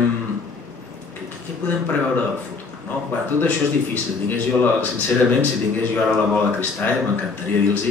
què, podem preveure del futur? No? Tot això és difícil. Tingués jo la, sincerament, si tingués jo ara la bola de cristall, m'encantaria dir-los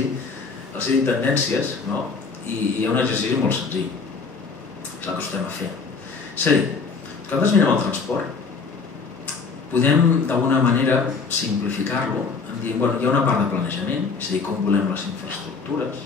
els he dit tendències, no? I, I hi ha un exercici molt senzill. És el que estem a fer. És a dir, que nosaltres mirem el transport, podem d'alguna manera simplificar-lo en dir, bueno, hi ha una part de planejament, és a dir, com volem les infraestructures,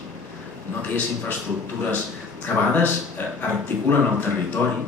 no? aquelles infraestructures que a vegades eh, articulen el territori,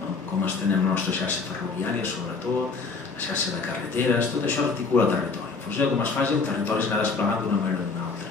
no? com estenem la nostra xarxa ferroviària sobretot, la xarxa de carreteres, tot això articula el territori. En funció de com es faci, el territori es va desplegant d'una manera o d'una altra.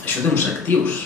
Això té uns actius,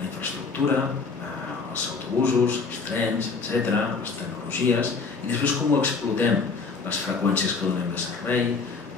la infraestructura, eh, els autobusos, els trens, etc, les tecnologies, i després com ho explotem, les freqüències que donem de servei,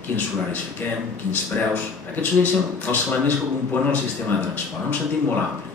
quins horaris fiquem, quins preus... Aquests són els elements que componen el sistema de transport, en un sentit molt ampli,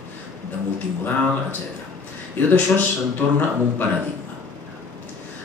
de multimodal, etc. I tot això s'entorna amb un paradigma.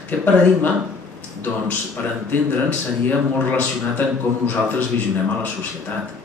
Aquest paradigma, doncs, per entendre'ns, seria molt relacionat amb com nosaltres visionem a la societat.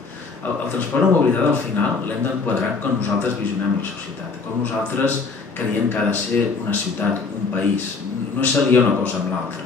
El, el transport en mobilitat, al final, l'hem d'enquadrar com nosaltres visionem la societat, com nosaltres creiem que ha de ser una ciutat, un país. No seria una cosa amb l'altra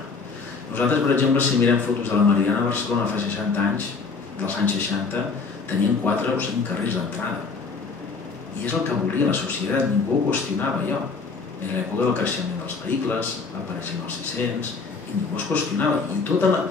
nosaltres, per exemple, si mirem fotos de la Mariana Barcelona fa 60 anys, dels anys 60, tenien 4 o 5 carrers d'entrada. I és el que volia la societat, ningú ho qüestionava allò. En l'època del creixement dels vehicles, apareixen els 600, i ningú es qüestionava. I tota la,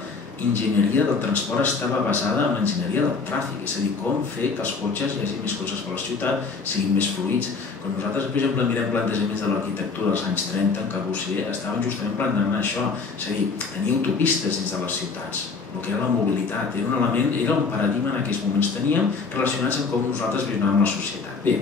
enginyeria del transport estava basada en l'enginyeria del tràfic, és a dir, com fer que els cotxes, hi hagi més cotxes per la ciutat, siguin més fluids. Quan nosaltres, per exemple, mirem plantejaments de l'arquitectura dels anys 30 en Corbusier, estaven justament plantejant això, és a dir, tenir autopistes dins de les ciutats, el que era la mobilitat, era un element, era un paradigma en aquells moments teníem relacionats amb com nosaltres visionàvem la societat. Bé,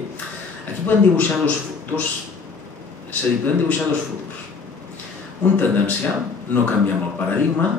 aquí podem dibuixar dos, dos és a dir, podem dibuixar dos futurs. Un tendencial, no canviem el paradigma,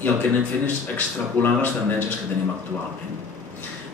i el que anem fent és extrapolar les tendències que tenim actualment.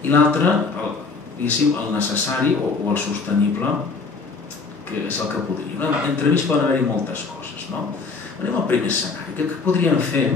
I l'altre, el, el necessari o, o el sostenible, que és el que podríem. No? Entremig poden haver-hi moltes coses. No? Anem al primer escenari. Què, què podríem fer?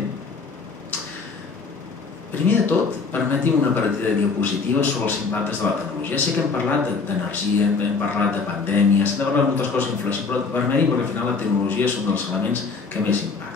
Primer de tot, permeti'm una partida de diapositives sobre els impactes de la tecnologia. Sé que hem parlat d'energia, hem parlat de pandèmies, hem parlat de moltes coses influeixen, però permeti'm perquè al final la tecnologia és un dels elements que més impacten.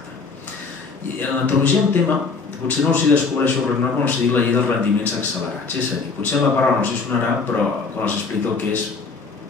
I en la teologia un tema, potser no s'hi descobreixo res no quan els dic la llei dels rendiments accelerats, és a dir, potser la paraula no s'hi sonarà, però quan els explico el que és,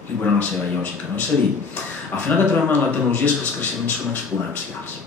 li veurà la seva lògica, no? És a dir, al final que trobem en la tecnologia és que els creixements són exponencials.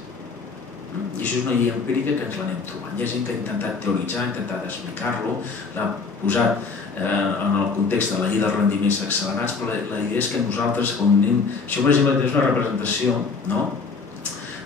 I això és una llei empírica que ens l'anem trobant. Hi ha gent que ha intentat teoritzar, ha intentat explicar-lo, l'ha posat eh, en el context de la llei dels rendiments accelerats, però la, la idea és que nosaltres, com anem... Això, per exemple, és una representació no?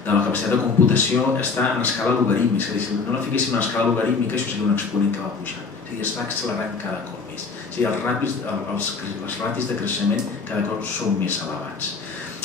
De la capacitat de computació està en escala logarítmica, és a dir, si no la fiquéssim en escala logarítmica, això seria un exponent que va pujar, és a dir, es va accelerant cada cop més. És a dir, els, ràpids, els, els ratis de creixement cada cop són més elevats.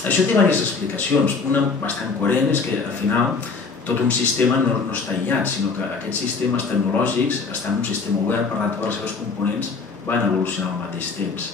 Això té diverses explicacions. Una bastant coherent és que al final tot un sistema no, no està aïllat, sinó que aquests sistemes tecnològics estan en un sistema obert, per tant, tots els seus components van evolucionar al mateix temps.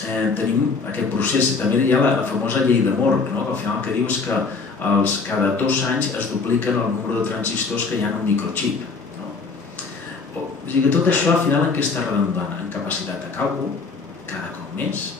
Eh, tenim aquest procés, també hi ha la, la famosa llei de Moore, no? que al final el que diu és que cada dos anys es dupliquen el número de transistors que hi ha en un microchip. No? O, sigui que tot això al final en què està redundant? En capacitat de càlcul, cada cop més.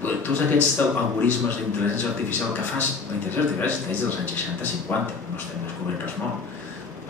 Tots aquests algoritmes d'intel·ligència artificial que fas, la intel·ligència artificial és dels anys 60-50, no estem descobrint res nou.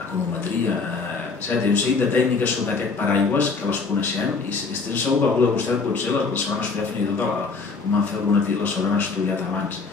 Econometria, eh, etc. Un seguit de tècniques sota aquest paraigües que les coneixem i estem segur que algú de vostès potser les, les hauran estudiat fins i tot la, com van fer alguna les hauran estudiat abans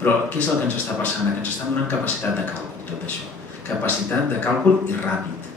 però què és el que ens està passant? Que ens està donant capacitat de càlcul, tot això. Capacitat de càlcul i ràpid.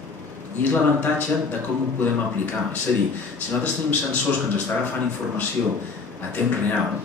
I és l'avantatge de com ho podem aplicar. És a dir, si nosaltres tenim sensors que ens està agafant informació a temps real,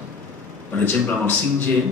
per exemple, amb el 5G,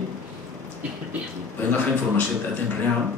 podem agafar informació a temps real,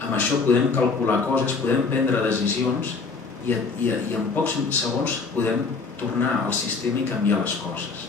amb això podem calcular coses, podem prendre decisions i, i, i en pocs segons podem tornar al sistema i canviar les coses.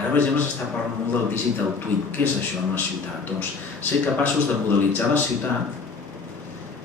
Ara, per exemple, s'està parlant molt del digital twin. Què és això en una ciutat? Doncs ser capaços de modelitzar la ciutat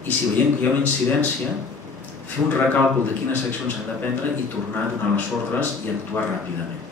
i si veiem que hi ha una incidència, fer un recàlcul de quines accions s'han de prendre i tornar a donar les ordres i actuar ràpidament.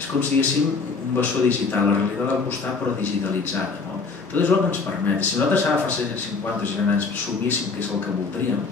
És com si diguéssim un bessó digital, la realitat al costat però digitalitzada. No? Tot és el que ens permet. Si nosaltres ara fa 50 o 60 anys subíssim que és el que voldríem,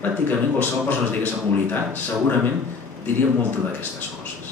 pràcticament qualsevol persona que es digués en mobilitat segurament diria molta d'aquestes coses.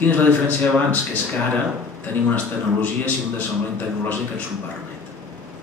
Quina és la diferència d'abans? Que és que ara tenim unes tecnologies i un desenvolupament tecnològic que ens ho permet.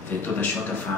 Fer tot això que fa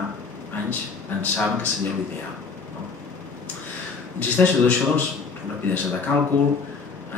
anys pensàvem que seria l'ideal. No? Insisteixo, tot això, doncs, rapidesa de càlcul,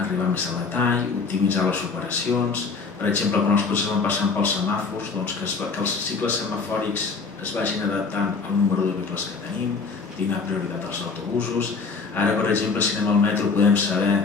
arribar més a detall, optimitzar les operacions, per exemple, quan els cotxes van passant pels semàfors, doncs que, es, que els cicles semafòrics es vagin adaptant al número de vehicles que tenim, donar prioritat als autobusos. Ara, per exemple, si anem al metro podem saber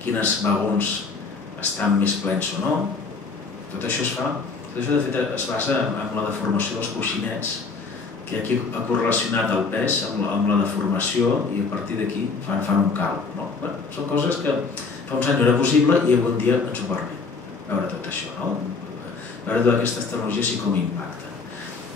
quines vagons estan més plens o no. Tot això es fa, tot això de fet es basa en la deformació dels coixinets, que aquí ha correlacionat el pes amb la, amb la deformació i a partir d'aquí fan, fan un càlcul. No? Bé, són coses que fa uns anys no era possible i avui dia ens ho permet veure tot això, no? veure totes aquestes tecnologies i com impacten.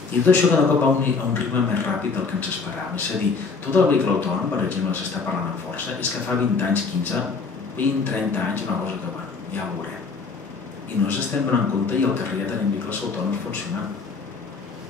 I tot això cada cop a un, a un ritme més ràpid del que ens esperàvem. És a dir, tot el vehicle autònom, per exemple, s'està parlant amb força, és que fa 20 anys, 15, 20, 30 anys, una cosa que, bueno, ja ho veurem. I no ens estem donant compte i al carrer ja tenim vehicles autònoms funcionant.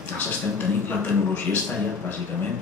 Ja els estem tenint, la tecnologia està allà, bàsicament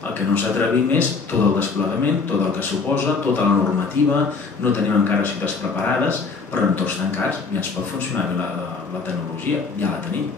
el que no s'atrevim és tot el desplegament, tot el que suposa, tota la normativa, no tenim encara ciutats preparades, però en tots tancats ja ens pot funcionar bé la, la tecnologia, ja la tenim.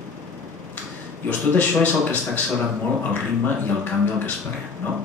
Llavors tot això és el que està accelerant molt el ritme i el canvi al que esperem. No?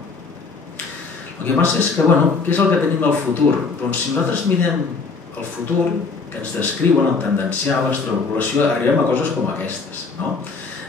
El que passa és que, bueno, què és el que tenim al futur? Doncs si nosaltres mirem el futur, que ens descriuen el tendencial, l'extrapolació, arribem a coses com aquestes. No?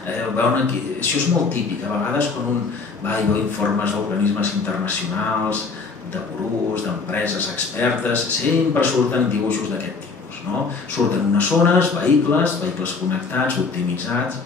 Eh, veuen aquí, això és molt típic, a vegades quan un va i veu informes d'organismes internacionals, de gurus, d'empreses expertes, sempre surten dibuixos d'aquest tipus. No? Surten unes zones, vehicles, vehicles connectats, optimitzats,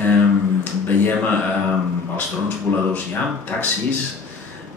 eh, veiem eh, els drons voladors ja, taxis,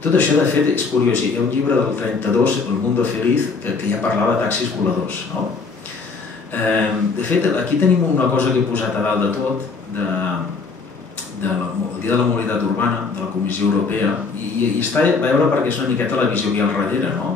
tot això, de fet, és curiós. Hi ha un llibre del 32, El Mundo Feliz, que, que ja parlava de taxis voladors. No? Eh, de fet, aquí tenim una cosa que he posat a dalt de tot, de, de la, el Dia de la Mobilitat Urbana de la Comissió Europea i, i està a veure perquè és una miqueta la visió que hi ha al darrere, no?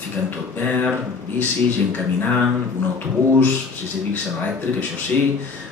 Fiquen tot verd, bici, gent caminant, un autobús, si s'hi fixen elèctric, això sí,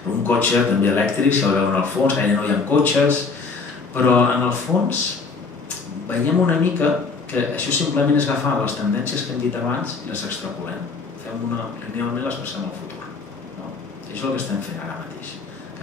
un cotxe també elèctric, si el veuen al fons, que no hi ha cotxes, però en el fons veiem una mica que això simplement és agafar les tendències que hem dit abans i les extrapolem. Fem una, linealment les passem al futur. No? Això és el que estem fent ara mateix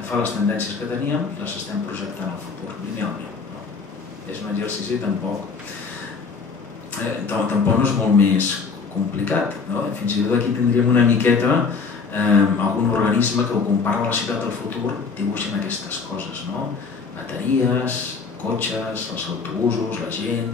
fa les tendències que teníem i les estem projectant al futur, linealment. No? És un exercici tampoc, eh, tampoc no és molt més complicat. No? Fins i tot aquí tindríem una miqueta eh, algun organisme que ho compara a la ciutat del futur dibuixen aquestes coses, no? bateries, cotxes, els autobusos, la gent,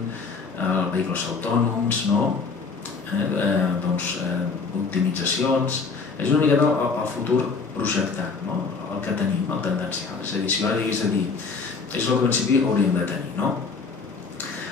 eh, vehicles autònoms, no? eh, eh, doncs, eh, optimitzacions, és una miqueta el, el futur projectat, no? el que tenim, el tendencial. És a dir, si ara diguis a dir, és el que en principi hauríem de tenir. No?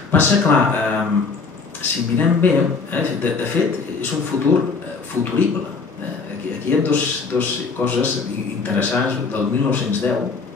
Passa, clar, eh, si mirem bé, eh, de, de fet, és un futur eh, futurible. Eh? Aquí, aquí hi ha dos, dos coses interessants del 1910.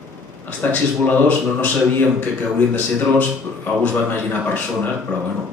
Els taxis voladors no, no sabíem que, que haurien de ser drons, algú es va imaginar persones, però bueno,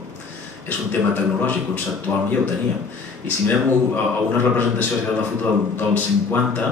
és un tema tecnològic, conceptualment ja ho teníem. I si mirem a una representació del futur del, del 50,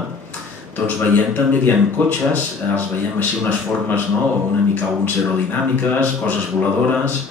doncs veiem també que hi ha cotxes, els veiem així unes formes no? una mica uns aerodinàmiques, coses voladores,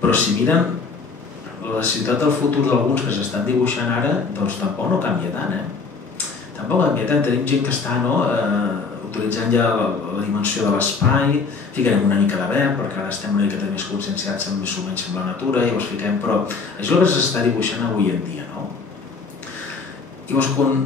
però si miren la ciutat del futur d'alguns que s'estan dibuixant ara, doncs tampoc no canvia tant, eh? Tampoc canvia tant, tenim gent que està no, eh, utilitzant ja la, la dimensió de l'espai, fiquem una mica de verd, perquè ara estem una mica més conscienciats amb més o menys amb la natura, i llavors fiquem, però això que s'està dibuixant avui en dia, no? Llavors, quan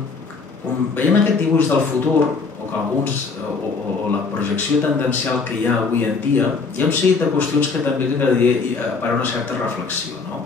quan veiem aquest dibuix del futur, o que alguns, o, o, o la projecció tendencial que hi ha avui en dia, hi ha un seguit de qüestions que també agradaria per una certa reflexió. No?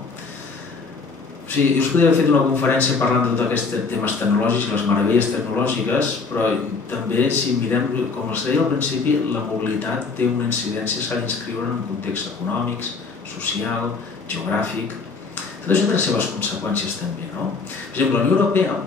Sigui, us podria haver fet una conferència parlant de tots aquests temes tecnològics, les meravelles tecnològiques, però també, si mirem, com els deia al principi, la mobilitat té una incidència, s'ha d'inscriure en context econòmics, social, geogràfic, tot això té les seves conseqüències també. No? Per exemple, la Unió Europea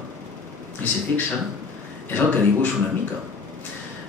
i si fixen, és el que dibuix una mica.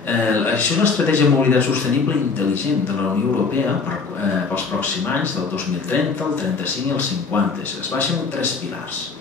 Eh, això és l'estratègia de mobilitat sostenible i intel·ligent de la Unió Europea per, eh, pels pròxims anys, del 2030, el 35 i el 50. Es baixen tres pilars.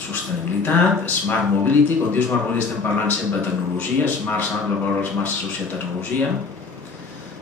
sostenibilitat, smart mobility, quan dius smart mobility estem parlant sempre de tecnologia, smart s'ha de veure els smart associat a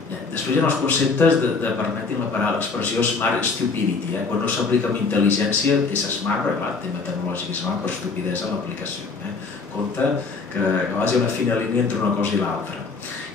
Després hi ha els conceptes de, de permetin la paraula, l'expressió smart stupidity, eh? quan no s'aplica amb intel·ligència és smart, però clar, tema tecnològic és smart, però estupidesa l'aplicació. Eh? Compte que, que vagi una fina línia entre una cosa i l'altra.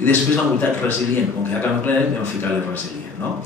I després la mobilitat resilient, com que ja canvi planet, anem a ficar-li resilient. No?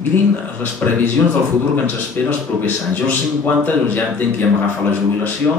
Mirin les previsions del futur que ens espera els propers anys. Jo als 50 doncs ja entenc que ja m'agafa la jubilació,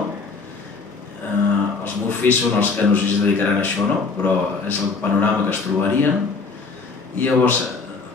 eh, els meus fills són els que no sé si es dedicaran a això no, però és el panorama que es trobarien. I llavors,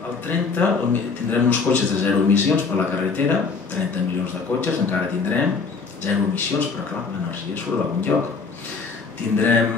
al 30 tindrem uns cotxes de zero emissions per la carretera, 30 milions de cotxes, encara tindrem, zero emissions, però clar, l'energia surt d'algun lloc. Tindrem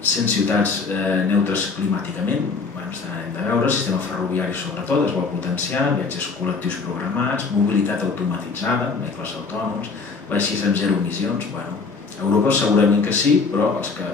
100 ciutats eh, neutres climàticament, hem de veure, sistema ferroviari sobretot, es vol potenciar, viatges col·lectius programats, mobilitat automatitzada, vehicles autònoms, vaixells amb zero emissions, bueno, a Europa segurament que sí, però els que,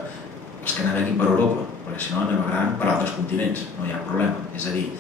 els que naveguin per Europa, perquè si no navegaran per altres continents, no hi ha problema. És a dir,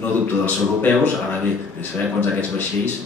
no dubto dels europeus, ara bé, de saber quants d'aquests vaixells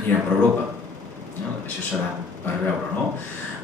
aniran per Europa. No? Això serà per veure, no?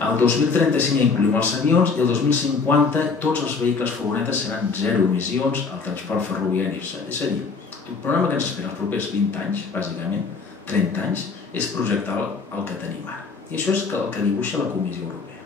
El 2035 ja incloïm els avions i el 2050 tots els vehicles furgonetes seran zero emissions al transport ferroviari. És a dir, el programa que ens espera els propers 20 anys, bàsicament, 30 anys, és projectar el que tenim ara. I això és el que dibuixa la Comissió Europea.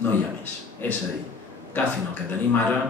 No hi ha més. És a dir, agafin el que tenim ara,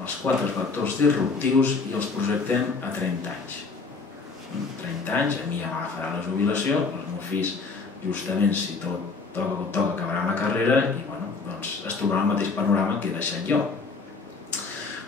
els quatre factors disruptius i els projectem a 30 anys. 30 anys, a mi ja m'agafarà la jubilació, els meus fills justament si tot toca, toca acabarà la carrera i bueno, doncs es trobarà el mateix panorama que he deixat jo.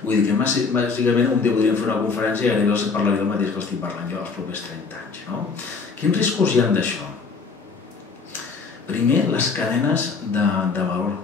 Vull dir que bàsicament un dia podríem fer una conferència i gairebé els parlaria del mateix que estic parlant jo els propers 30 anys. No? Quins riscos hi ha d'això? Primer, les cadenes de, de valor.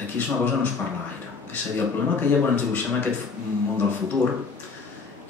Aquí és una cosa que no es parla gaire. És a dir, el problema que hi ha quan ens dibuixem aquest món del futur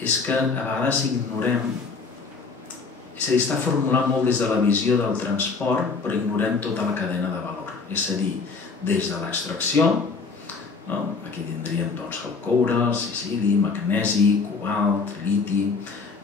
és que a vegades ignorem és a dir, està formulat molt des de la visió del transport, però ignorem tota la cadena de valor. És a dir, des de l'extracció, no? aquí tindríem doncs, el coure, el sicili, magnesi, cobalt, liti,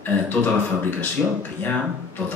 eh, tota la fabricació que hi ha, tot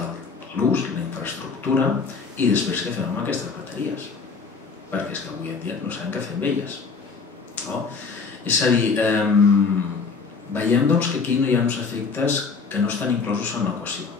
l'ús, la infraestructura, i després què fem amb aquestes bateries? Perquè és que avui en dia no sabem què fer amb elles. No? És a dir, eh, veiem doncs, que aquí no hi ha uns efectes que no estan inclosos en l'equació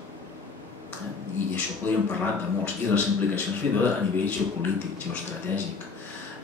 i això podríem parlar de molts, i de les implicacions fins a nivell geopolític, geoestratègic.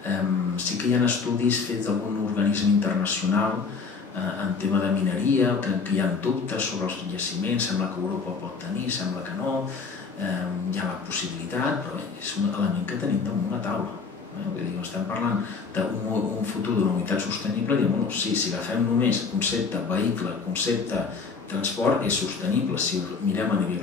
Um, sí que hi ha estudis fets d'algun organisme internacional uh, en tema de mineria, que, que hi ha dubtes sobre els jaciments, sembla que Europa pot tenir, sembla que no, um, hi ha la possibilitat, però és un element que tenim damunt la taula. Eh? Vull dir, estem parlant d'un un futur d'una unitat sostenible, diem, bueno, sí, si agafem només concepte vehicle, concepte transport és sostenible. Si mirem a nivell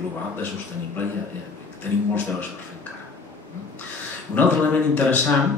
global de sostenible ja, ja tenim molts deures per fer encara. Un altre element interessant,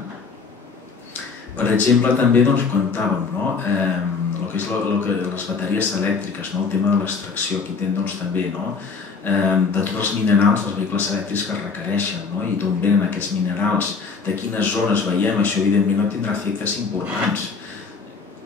per exemple, també doncs, contàvem no? eh, el que és lo, lo que, les bateries elèctriques, no? el tema de l'extracció, aquí tenen doncs, també no? De tots els minerals, els vehicles elèctrics que es requereixen, no? i d'on venen aquests minerals, de quines zones veiem, això evidentment no tindrà efectes importants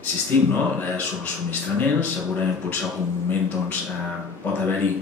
insistim, no? eh, sobre els subministraments, segurament potser algun moment doncs, eh, pot haver-hi...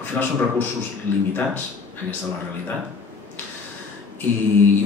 Al final són recursos limitats, aquesta és la realitat, i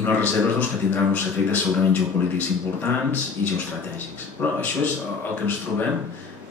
unes reserves doncs, que tindran uns efectes segurament geopolítics importants i geoestratègics. Però això és el que ens trobem,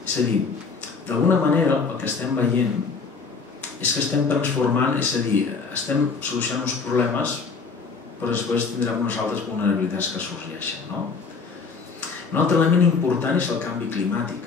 és a dir, d'alguna manera el que estem veient és que estem transformant, és a dir, estem solucionant uns problemes però després tindrem unes altres vulnerabilitats que sorgeixen. No? Un altre element important és el canvi climàtic.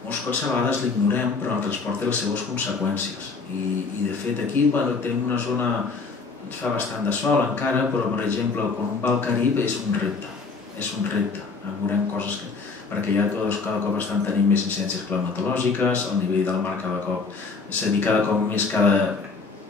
Molts cops a vegades l'ignorem, però el transport té les seves conseqüències. I, i de fet aquí bueno, tenim una zona, ens fa bastant de sol encara, però per exemple quan un va al Carib és un repte, és un repte. Veurem coses que, perquè ja cada, cada cop estan tenint més incidències climatològiques, el nivell del mar cada cop, és a dir, cada cop més cada,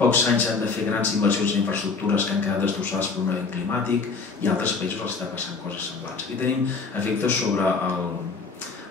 pocs anys han de fer grans inversions en infraestructures que han quedat destrossades per un event climàtic i altres països els està passant coses semblants. Aquí tenim efectes sobre el,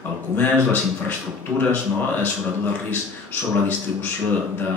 el comerç, les infraestructures, no? Eh, sobretot el risc sobre la distribució de,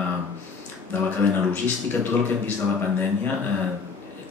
de la cadena logística, tot el que hem vist de la pandèmia, eh,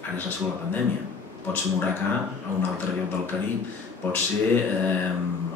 ara és la segona pandèmia. Pot ser un huracà a un altre lloc del Carib, pot ser eh,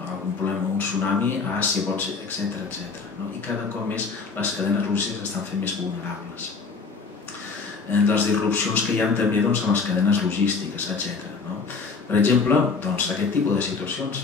algun problema, un tsunami a Àsia, pot ser, etc etc. No? I cada cop més les cadenes logístiques estan fent més vulnerables. eh, les disrupcions que hi ha també doncs, en les cadenes logístiques, etc. No? Per exemple, doncs, aquest tipus de situacions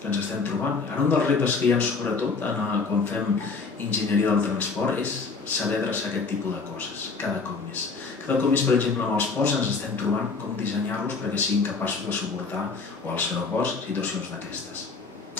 que ens estem trobant. Ara un dels reptes que hi ha sobretot en, el, quan fem enginyeria del transport és saber adreçar aquest tipus de coses, cada cop més. Cada cop més, per exemple, amb els ports ens estem trobant com dissenyar-los perquè siguin capaços de suportar o als aeroports situacions d'aquestes.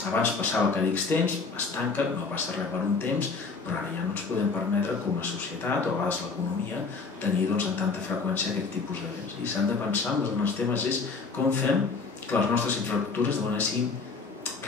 Abans passava cada X temps, es tanca, no passa res per un temps, però ara ja no ens podem permetre com a societat o a vegades l'economia tenir doncs, en tanta freqüència aquest tipus d'events. I s'han de pensar, en els temes és com fem que les nostres infraestructures de manera siguin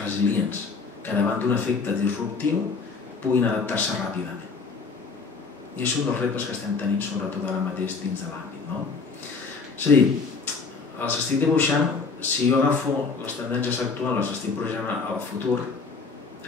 resilients, que davant d'un efecte disruptiu puguin adaptar-se ràpidament. I és un dels reptes que estem tenint, sobretot ara mateix, dins de l'àmbit. No? És a dir, els estic dibuixant si jo agafo les tendències actuals, les estic projectant al futur,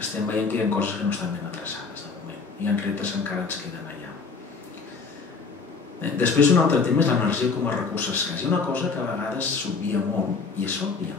estem veient que hi ha coses que no estan ben adreçades de moment. Hi ha reptes que encara ens queden allà. Eh, després un altre tema és l'energia com a recurs escàs. Hi ha una cosa que a vegades s'obvia molt, i és òbvia,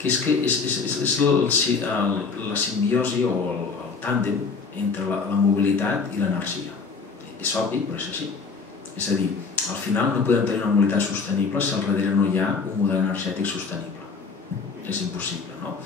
que és que és, és, és, és el, el, la simbiosi o el, el tàndem entre la, la mobilitat i l'energia. És obvi, però és així. És a dir, al final no podem tenir una mobilitat sostenible si al darrere no hi ha un model energètic sostenible. És impossible, no?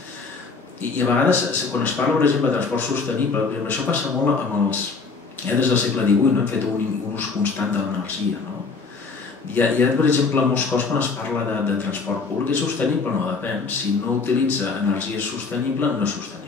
I, i a vegades, quan es parla, per exemple, de transport sostenible, això passa molt amb els... Ja des del segle XVIII no? hem fet un, un ús constant de l'energia, no? Hi ha, hi ha, per exemple, molts cops quan es parla de, de transport públic, és sostenible no? Depèn. Si no utilitza energia sostenible, no és sostenible.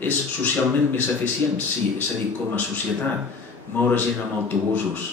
És socialment més eficient? Sí. És a dir, com a societat, moure gent amb autobusos,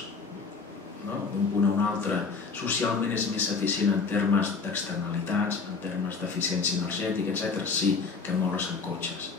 no? d'un punt a un altre, socialment és més eficient en termes d'externalitats, en termes d'eficiència energètica, etc. Sí, que moure's en cotxes,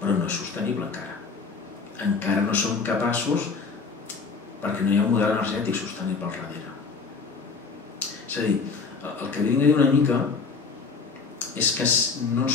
però no és sostenible encara. Encara no som capaços perquè no hi ha un model energètic sostenible al darrere. És a dir, el que vinc a dir una mica és que no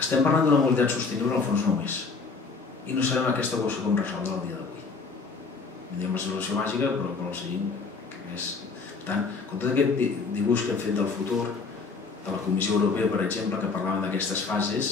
estem parlant d'una mobilitat sostenible, al fons no ho és. I no sabem aquesta qüestió com resoldre el dia d'avui diem la solució màgica, però, però el seguim, que és... Per tant, com tot aquest dibuix que hem fet del futur, de la Comissió Europea, per exemple, que parlava d'aquestes fases,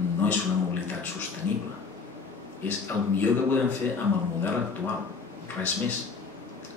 no és una mobilitat sostenible. És el millor que podem fer amb el model actual, res més.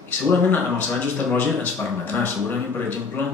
I segurament amb els avanços tecnològics ens permetrà, segurament, per exemple,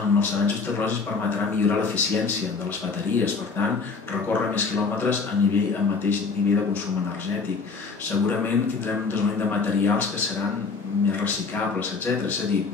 amb els avanços tecnològics permetrà millorar l'eficiència de les bateries, per tant, recórrer més quilòmetres a nivell, a mateix nivell de consum energètic. Segurament tindrem un desenvolupament de materials que seran més reciclables, etc. És a dir,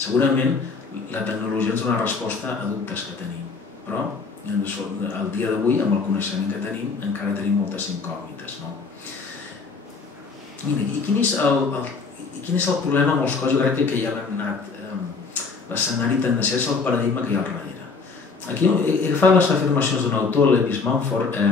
segurament la tecnologia ens dona resposta a dubtes que tenim, però el dia d'avui, amb el coneixement que tenim, encara tenim moltes incògnites. No? Mira, i quin és el, el, quin és el problema amb els quals jo crec que, ja l'han anat l'escenari tendencial és el paradigma que hi ha al darrere. Aquí he agafat les afirmacions d'un autor, l'Epis Mumford, eh,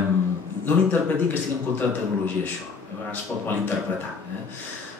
no l'interpreti que estigui en contra de tecnologia això, a vegades es pot malinterpretar. Eh?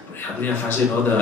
Però hi ha la primera fase no, de...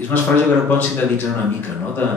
És una frase que no poden sintetitzar una mica, no? de,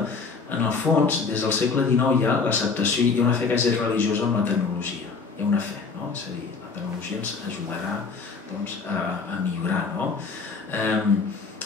en el fons, des del segle XIX hi ha l'acceptació, hi ha una fe és religiosa amb la tecnologia, hi ha una fe, no? és a dir, la tecnologia ens ajudarà doncs, a, a millorar. No? Eh,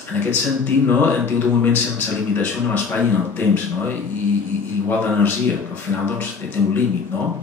en aquest sentit, no, hem tingut un moment sense limitació en l'espai i en el temps, no? I, i, igual d'energia, que al final doncs, té un límit. No?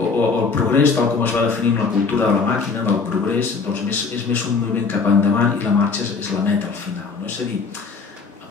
O, o, el progrés, tal com es va definir amb la cultura de la màquina, del progrés, doncs més, és més un moviment cap endavant i la marxa és, és la meta al final. No? És a dir,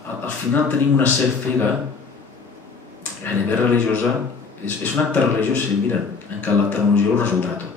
al, al final tenim una set fega gairebé religiosa, és, és un acte religiós, sí, mira, en què la tecnologia ho resoldrà tot.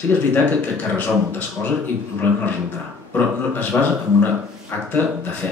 Sí que és veritat que, que, que resol moltes coses i probablement no resoldrà, però es basa en una acte de fe.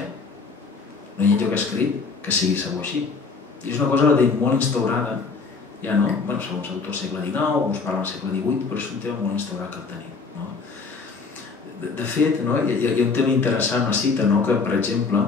No hi ha lloc escrit que sigui segur així. I és una cosa molt instaurada, ja no, bueno, segons autor segle XIX, uns parlen del segle XVIII, però és un tema molt instaurat que el tenim. No? De, de fet, no, hi, ha, hi ha un tema interessant, una cita, no, que per exemple,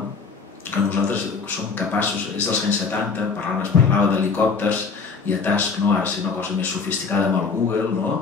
que nosaltres som capaços, és dels anys 70, parlant, es parlava d'helicòpters, i a Task no, ara ser una cosa més sofisticada amb el Google no?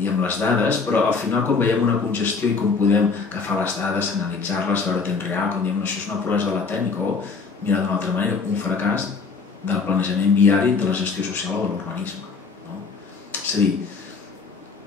i amb les dades, però al final quan veiem una congestió i com podem agafar les dades, analitzar-les, veure temps real, com diem, això és una proesa de la tècnica o, mirar d'una altra manera, un fracàs del planejament viari de la gestió social o de l'urbanisme. No? És a dir,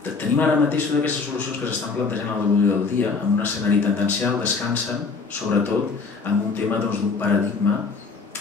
tenim ara mateix totes aquestes solucions que s'estan plantejant al l'avui del dia en un escenari tendencial descansen sobretot en un tema doncs, d'un doncs, paradigma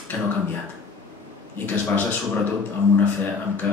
que no ha canviat i que es basa sobretot en una fe en què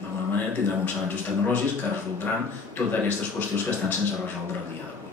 d'alguna manera tindrem uns avanços tecnològics que resoldran totes aquestes qüestions que estan sense resoldre el dia d'avui.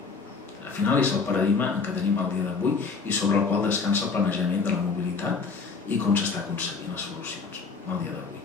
final és el paradigma en què tenim el dia d'avui i sobre el qual descansa el planejament de la mobilitat i com s'està aconseguint les solucions el dia d'avui.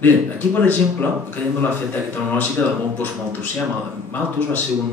Bé, aquí per exemple, que hem de la feta tecnològica del món postmaltusià. Malthus va ser un,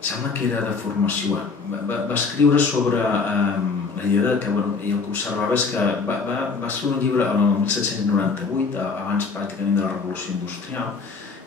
sembla que era de formació, va, va, va escriure sobre eh, la idea de que, bueno, i el que observava és que va, va, va escriure un llibre el 1798, abans pràcticament de la Revolució Industrial,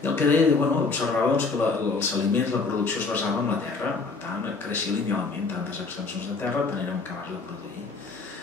i el que deia, bueno, observava doncs, que la, els aliments, la producció es basava en la terra, per tant, creixia linealment, tantes extensions de terra, tant érem capaços de produir.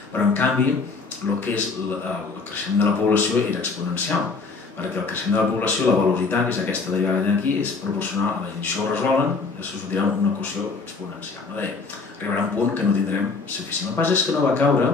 Però, en canvi, el que és el, el creixement de la població era exponencial, perquè el creixement de la població, la velocitat, que és aquesta derivada d'aquí, és proporcional a la gent. Això ho resolen, això sortirà una equació exponencial. No? Deia, arribarà un punt que no tindrem suficient. El pas és que no va caure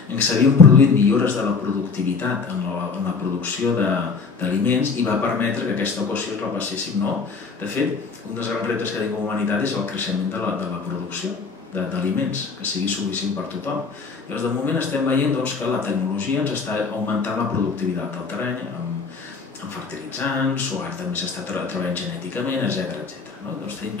en què s'havien produït millores de la productivitat en la, en la producció d'aliments i va permetre que aquesta equació es repasséssim. No? De fet, un dels grans reptes que tenim com humanitat és el creixement de la, de la producció d'aliments, que sigui suficient per tothom. Llavors, de moment estem veient doncs, que la tecnologia ens està augmentant la productivitat del terreny amb, amb fertilitzants, o ara també s'està treballant genèticament, etc etc. No? Doncs tenim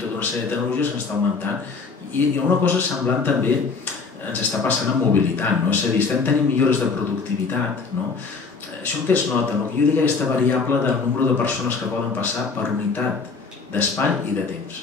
tota una sèrie de tecnologies que està augmentant i, i una cosa semblant també ens està passant amb mobilitat, no? és a dir, estem tenint millores de productivitat, no? Això que es nota, no? jo dic aquesta variable del nombre de persones que poden passar per unitat d'espai i de temps.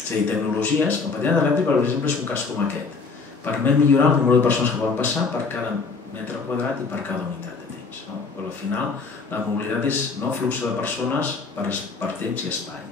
És a dir, tecnologies, el patinat elèctric, per exemple, és un cas com aquest. Permet millorar el nombre de persones que poden passar per cada metre quadrat i per cada unitat de temps. No? Però al final la mobilitat és no, flux de persones per, per temps i espai.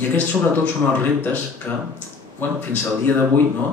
I aquests sobretot són els reptes que bueno, fins al dia d'avui no,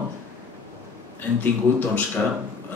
hem tingut doncs, que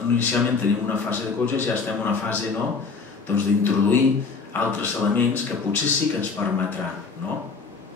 inicialment tenim una fase de cotxes ja estem en una fase no, doncs, d'introduir altres elements que potser sí que ens permetrà, no?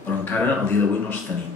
però encara al dia d'avui no els tenim.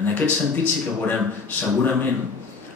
En aquest sentit sí que veurem segurament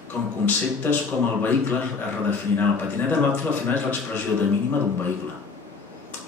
com conceptes com el vehicle es redefinirà. El patinet elèctric al final és l'expressió de mínima d'un vehicle.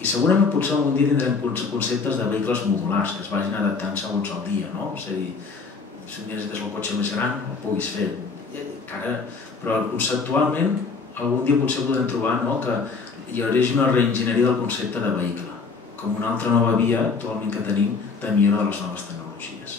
I segurament potser algun dia tindrem conceptes de vehicles modulars que es vagin adaptant segons el dia, no? És a dir, si necessites el cotxe més gran, el puguis fer. Encara, però conceptualment, algun dia potser podrem trobar no, que hi haurà una reenginyeria del concepte de vehicle, com una altra nova via actualment que tenim de millora de les noves tecnologies.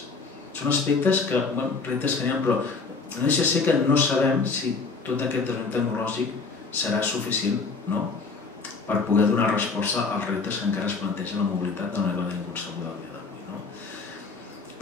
Són aspectes que, bueno, reptes que n'hi ha, però no deixa ser que no sabem si tot aquest desenvolupament tecnològic serà suficient no? Per poder donar resposta als reptes que encara es plantegen la mobilitat de la manera inconcebuda al dia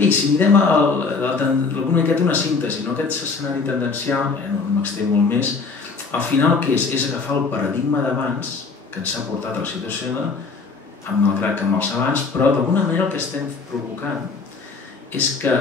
Bé, si mirem el, alguna miqueta una síntesi, no? aquest escenari tendencial, eh, no m'extenc molt més, al final què és? És agafar el paradigma d'abans, que ens ha portat a la situació de, amb malgrat que amb els abans, però d'alguna manera el que estem provocant és que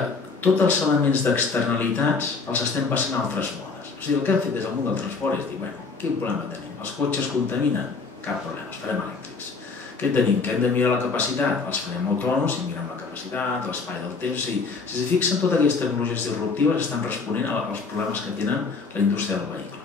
tots els elements d'externalitats els estem passant a altres modes. O sigui, el que hem fet des del món del transport és dir, bueno, quin problema tenim? Els cotxes contaminen? Cap problema, els farem elèctrics. Què tenim? Que hem de mirar la capacitat? Els farem autònoms i mirem la capacitat, l'espai del temps... Sigui, si es fixen, totes aquestes tecnologies disruptives estan responent als problemes que tenen la indústria del vehicle.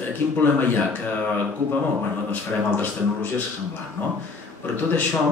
Eh, quin problema hi ha? Que ocupa molt? Bueno, doncs farem altres tecnologies semblants, no? Però tot això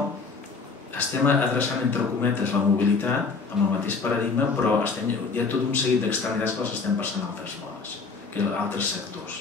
estem adreçant entre cometes la mobilitat amb el mateix paradigma, però estem, hi ha tot un seguit d'externalitats que les estem passant a altres modes, que altres sectors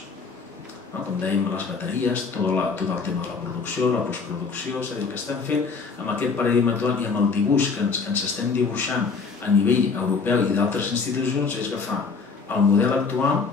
no? com dèiem, les bateries, tot, la, tot el tema de la producció, la postproducció, és a dir, que estem fent amb aquest paradigma actual i amb el dibuix que ens, que ens estem dibuixant a nivell europeu i d'altres institucions és agafar el model actual,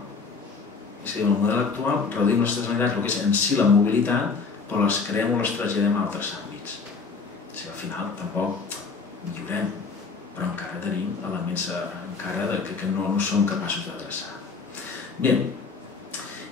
és a dir, el model actual, reduïm les estacionalitats, el que és en si la mobilitat, però les creem o les traslladem a altres àmbits. O sigui, al final tampoc millorem, però encara tenim elements encara de, que, que no, no som capaços d'adreçar. Bé,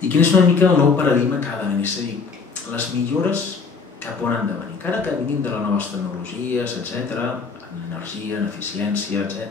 i quin és una mica el nou paradigma que ha de venir? És a dir, les millores cap on han de venir. Encara que vinguin de les noves tecnologies, etc, en energia, en eficiència, etc,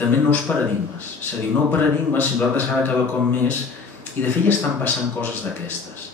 també nous paradigmes. És a dir, nou paradigma, si nosaltres cada, cada cop més, i de fet ja estan passant coses d'aquestes.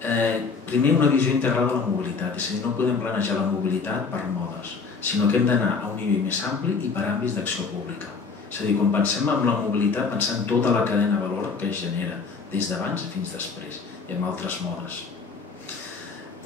Eh, primer, una visió integral de la mobilitat, és a dir, no podem planejar la mobilitat per modes, sinó que hem d'anar a un nivell més ampli i per àmbits d'acció pública. És a dir, quan pensem en la mobilitat, pensem tota la cadena de valor que es genera, des d'abans fins després, i amb altres modes.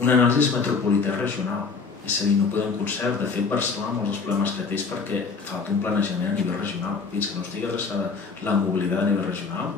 Una anàlisi metropolità regional, és a dir, no podem concert, de fet Barcelona molts dels problemes que té és perquè falta un planejament a nivell regional. Fins que no estigui adreçada la mobilitat a nivell regional,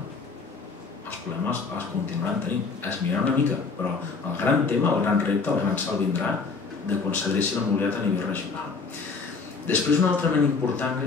els problemes els continuaran tenint. Es mirarà una mica, però el gran tema, el gran repte, el gran salt vindrà de quan s'adreci la mobilitat a nivell regional. Després, un altre element important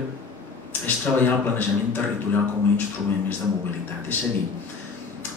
és treballar el planejament territorial com a instrument més de mobilitat. És a dir,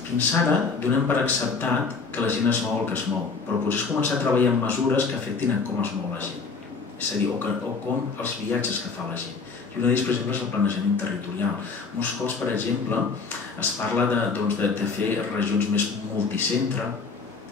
fins ara donem per acceptat que la gent es mou el que es mou, però potser és començar a treballar en mesures que afectin a com es mou la gent. És a dir, o, que, o com els viatges que fa la gent. I una d'ells, per exemple, és el planejament territorial. Molts cops, per exemple, es parla de, doncs, de, de fer regions més multicentre,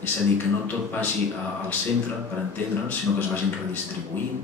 és a dir, que no tot vagi al centre, per entendre, sinó que es vagin redistribuint.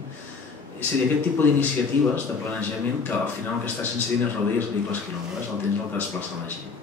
És a dir, aquest tipus d'iniciatives de planejament que al final el que estàs incidint és reduir els vehicles quilòmetres, el temps el que desplaça la gent.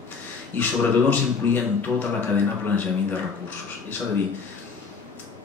I sobretot doncs, en tota la cadena de planejament de recursos. És a dir,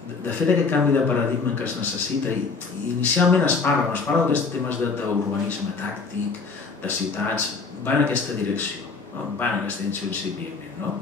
de fet aquest canvi de paradigma que es necessita i inicialment es parla, es parla d'aquests temes d'urbanisme tàctic, de ciutats, va en aquesta direcció, no? va en aquesta direcció incipientment. No?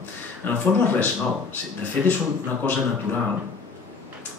En el fons no és res nou, de fet és una cosa natural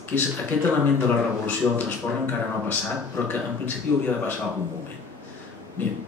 que és aquest element de la revolució del transport encara no ha passat, però que en principi hauria de passar algun moment. Mira,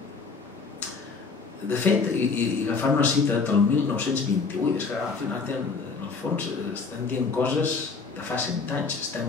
de fet, i, i agafant una cita del 1928, és que al final en el fons estan dient coses de fa 100 anys, estem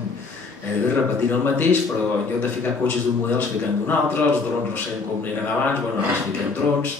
gairebé repetint el mateix, però en lloc de ficar cotxes d'un model es fiquen d'un altre, els drons no sé com eren abans, bueno, ara es fiquen drons,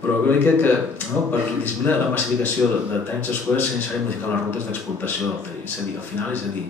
però crec que, que no, per disminuir la massificació de, de trens escolars és necessari modificar les rutes d'exportació del tren. És a dir, al final, és a dir,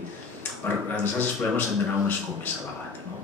per adreçar els problemes s'han d'anar un escó més elevat. No?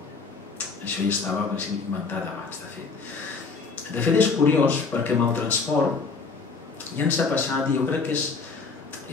Això ja estava inventat abans, de fet. De fet, és curiós perquè amb el transport ja ens ha passat, i jo crec que és,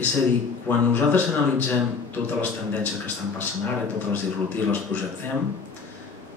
és a dir, quan nosaltres analitzem totes les tendències que estan passant ara, totes les disruptives, les projectem,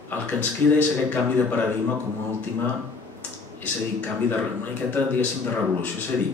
el que ens queda és aquest canvi de paradigma com una última, és a dir, canvi de, una miqueta, diguéssim, de revolució. És a dir,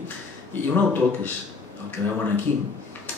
hi ha un autor, que és el que veuen aquí,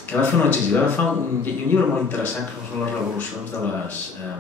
que va fer un exercici, va fer un, un llibre molt interessant que són les revolucions de les, eh,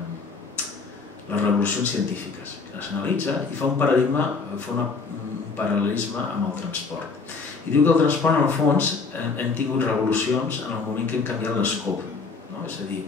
les revolucions científiques. Les analitza i fa un paradigma, fa una, un paral·lelisme amb el transport. I diu que el transport, en el fons, hem, hem tingut revolucions en el moment que hem canviat l'escop, no? és a dir,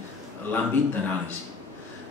l'àmbit d'anàlisi.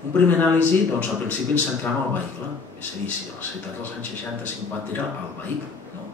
Un primer anàlisi, doncs, al principi ens centràvem al vehicle, és a dir, si a la ciutat dels anys 60-50 era el vehicle, no?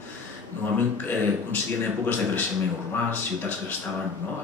normalment eh, coincidien èpoques de creixement urbà, ciutats que estaven no,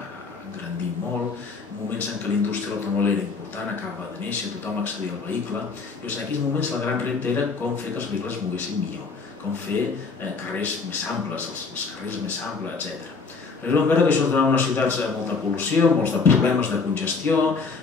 engrandint molt, moments en què la indústria automòbil era important, acaba de néixer, tothom accedia al vehicle. Llavors, en aquells moments la gran repte era com fer que els vehicles es moguessin millor, com fer eh, carrers més amples, els, els carrers més amples, etc. Llavors vam veure que això es donava unes ciutats amb molta pol·lució, molts de problemes de congestió,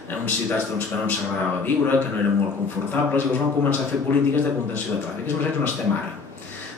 en unes ciutats doncs, que no ens agradava viure, que no eren molt confortables, llavors vam començar a fer polítiques de contenció de tràfic, és més on estem ara.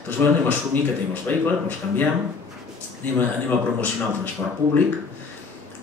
Doncs bueno, anem a assumir que tenim els vehicles, els canviem, anem a, anem a promocionar el transport públic,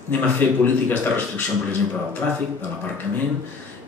anem a fer polítiques de restricció, per exemple, del tràfic, de l'aparcament,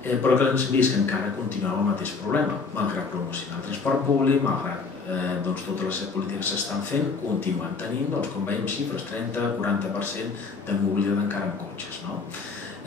eh, però que ens vist que encara continuava el mateix problema, malgrat promocionar el transport públic, malgrat eh, doncs, totes les polítiques que s'estan fent, continuen tenint, doncs, com veiem, xifres, 30-40% de mobilitat encara en cotxes. No?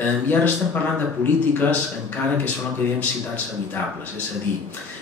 Eh, I ara estem parlant de polítiques encara que són el que diem ciutats habitables, és a dir,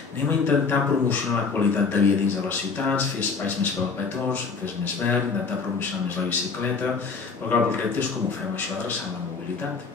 Anem a intentar promocionar la qualitat de vida dins de les ciutats, fer espais més per als petons, fer més verd, intentar promocionar més la bicicleta, però clar, el repte és com ho fem això adreçant la mobilitat.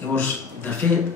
Llavors, de fet,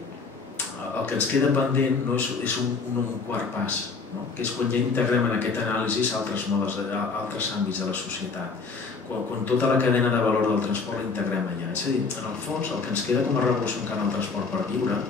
el que ens queda pendent no és, és un, un, un quart pas, no? que és quan ja integrem en aquest anàlisi altres modes, altres àmbits de la societat, quan, quan tota la cadena de valor del transport la integrem allà. És a dir, en el fons, el que ens queda com a revolució encara el transport per viure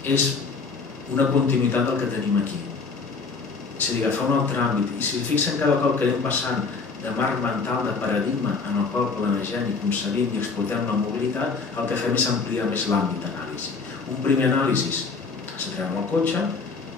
és una continuïtat del que tenim aquí. És a dir, agafar un altre àmbit. I si fixen cada cop que anem passant de marc mental, de paradigma en el qual planegem i concebim i explotem la mobilitat, el que fem és ampliar més l'àmbit d'anàlisi. Un primer anàlisi, centrem el cotxe,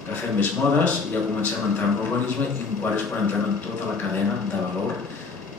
agafem més modes, ja comencem a entrar en l'urbanisme i un quart és quan entrem en tota la cadena de valor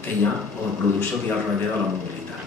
que hi ha o de producció que hi ha al darrere de la mobilitat.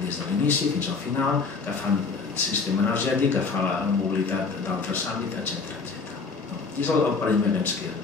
Des de l'inici fins al final, fan sistema energètic, que fa la mobilitat d'altres àmbits, etc etc. No? I és el, el paradigma que ens queda,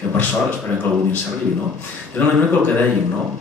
que per sort esperem que algun dia s'arribi. No? Era una mica el que dèiem, no?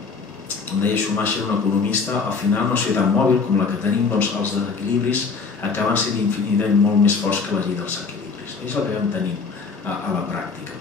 com deia Schumacher, un economista, al final una societat mòbil com la que tenim, doncs els desequilibris acaben sent infinitament molt més forts que la llei dels equilibris. És el que vam tenir a, a la pràctica.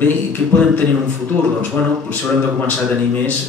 Bé, i què podem tenir en un futur? Doncs, bueno, potser haurem de començar a tenir més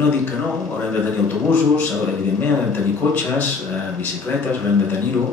no dic que no, haurem de tenir autobusos, evidentment, haurem de tenir cotxes, eh, bicicletes, haurem de tenir-ho,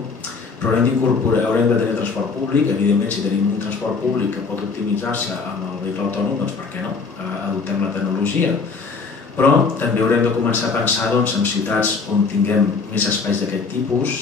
però haurem haurem de tenir transport públic, evidentment si tenim un transport públic que pot optimitzar-se amb el vehicle autònom, doncs per què no? Eh, adoptem la tecnologia. Però també haurem de començar a pensar doncs, en ciutats on tinguem més espais d'aquest tipus,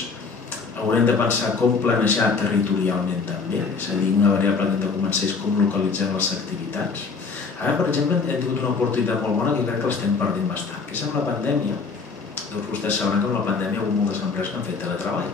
haurem de pensar com planejar territorialment també, és a dir, una variable que hem de començar és com localitzem les activitats. Ara, per exemple, hem tingut una oportunitat molt bona que crec que l'estem perdent bastant, que és amb la pandèmia. Doncs vostès sabran que amb la pandèmia hi ha hagut moltes empreses que han fet teletreball.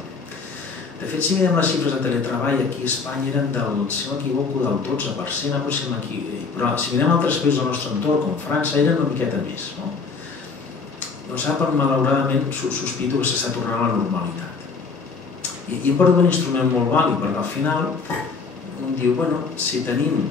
De fet, si mirem les xifres de teletreball, aquí a Espanya eren del, si no m'equivoco, del 12%, aproximadament, però si mirem altres països del nostre entorn, com França, eren una miqueta més. No? Doncs ara, malauradament, sospito que s'està tornant a la normalitat. I, i hem perdut un instrument molt vàlid, perquè al final un diu, bueno, si tenim,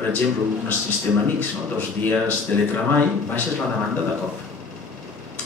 per exemple, un sistema mix, no? dos dies de teletreball, baixes la demanda de cop.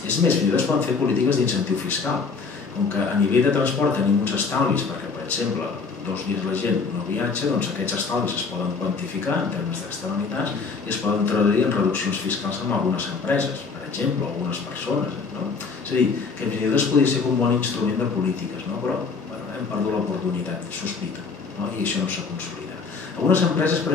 És més, fins i tot es poden fer polítiques d'incentiu fiscal. Com que a nivell de transport tenim uns estalvis, perquè, per exemple, dos dies la gent no viatja, doncs aquests estalvis es poden quantificar en termes d'externalitats i es poden traduir en reduccions fiscals amb algunes empreses, per exemple, algunes persones. No? És a dir, que fins i tot es podria ser un bon instrument de polítiques, no? però hem perdut l'oportunitat, sospita, no? i això no s'ha consolidat. Algunes empreses, per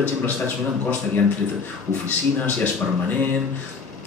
exemple, als Estats Units em costa que hi han tret oficines, ja és permanent,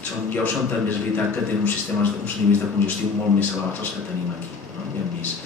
són, ho són també, és veritat que tenen uns sistemes, uns nivells de congestió molt més elevats els que tenim aquí, no? ja hem vist.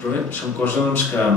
Però bé, són coses doncs, que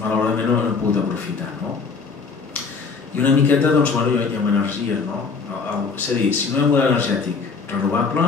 malauradament no hem pogut aprofitar. No? I una miqueta, doncs, bueno, hi ha energia, no? És a dir, si no hi ha model energètic renovable,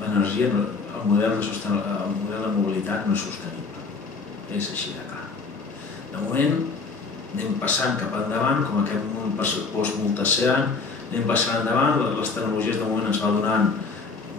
l'energia, el model de, el model de mobilitat no és sostenible és així de clar. De moment anem passant cap endavant, com aquest món post-multacean, anem passant endavant, les tecnologies de moment ens va donant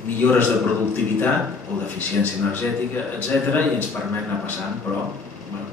millores de productivitat o d'eficiència energètica, etc i ens permet anar passant, però bueno,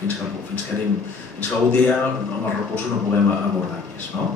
fins que, fins que, anem, fins que algun dia amb els recursos no puguem abordar més. No?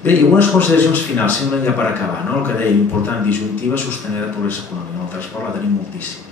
Bé, i algunes consideracions finals, sembla ja per acabar, no? el que deia, important, disjuntiva, sostenir la progrés econòmic. En el transport la tenim moltíssim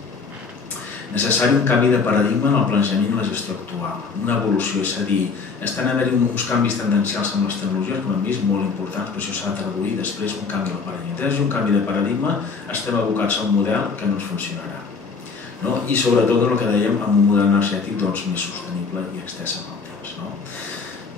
necessari un canvi de paradigma en el planejament i la gestió actual, una evolució, és a dir, estan haver-hi uns canvis tendencials amb les tecnologies, com hem vist, molt importants, però això s'ha de traduir després un canvi del paradigma. Després un canvi de paradigma, estem abocats a un model que no ens funcionarà. No? I sobretot el que dèiem, amb un model energètic doncs, més sostenible i extès en el temps. No?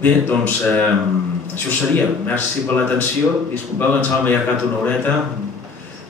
Bé, doncs eh, això seria. Merci per l'atenció. Disculpeu, ens hem allargat una horeta.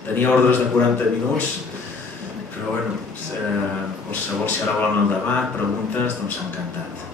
Tenia ordres de 40 minuts, però bueno, eh, qualsevol si ara volen el debat, preguntes, doncs encantat.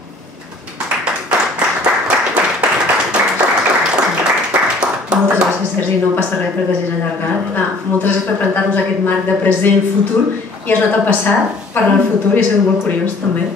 Moltes gràcies, Sergi. No passa res perquè hagis allargat. Ah, moltes gràcies per presentar-nos aquest marc de present futur i has anat al passat per al futur i ha sigut molt curiós també.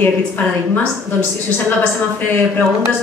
I aquests paradigmes. Doncs, si us sembla, passem a fer preguntes.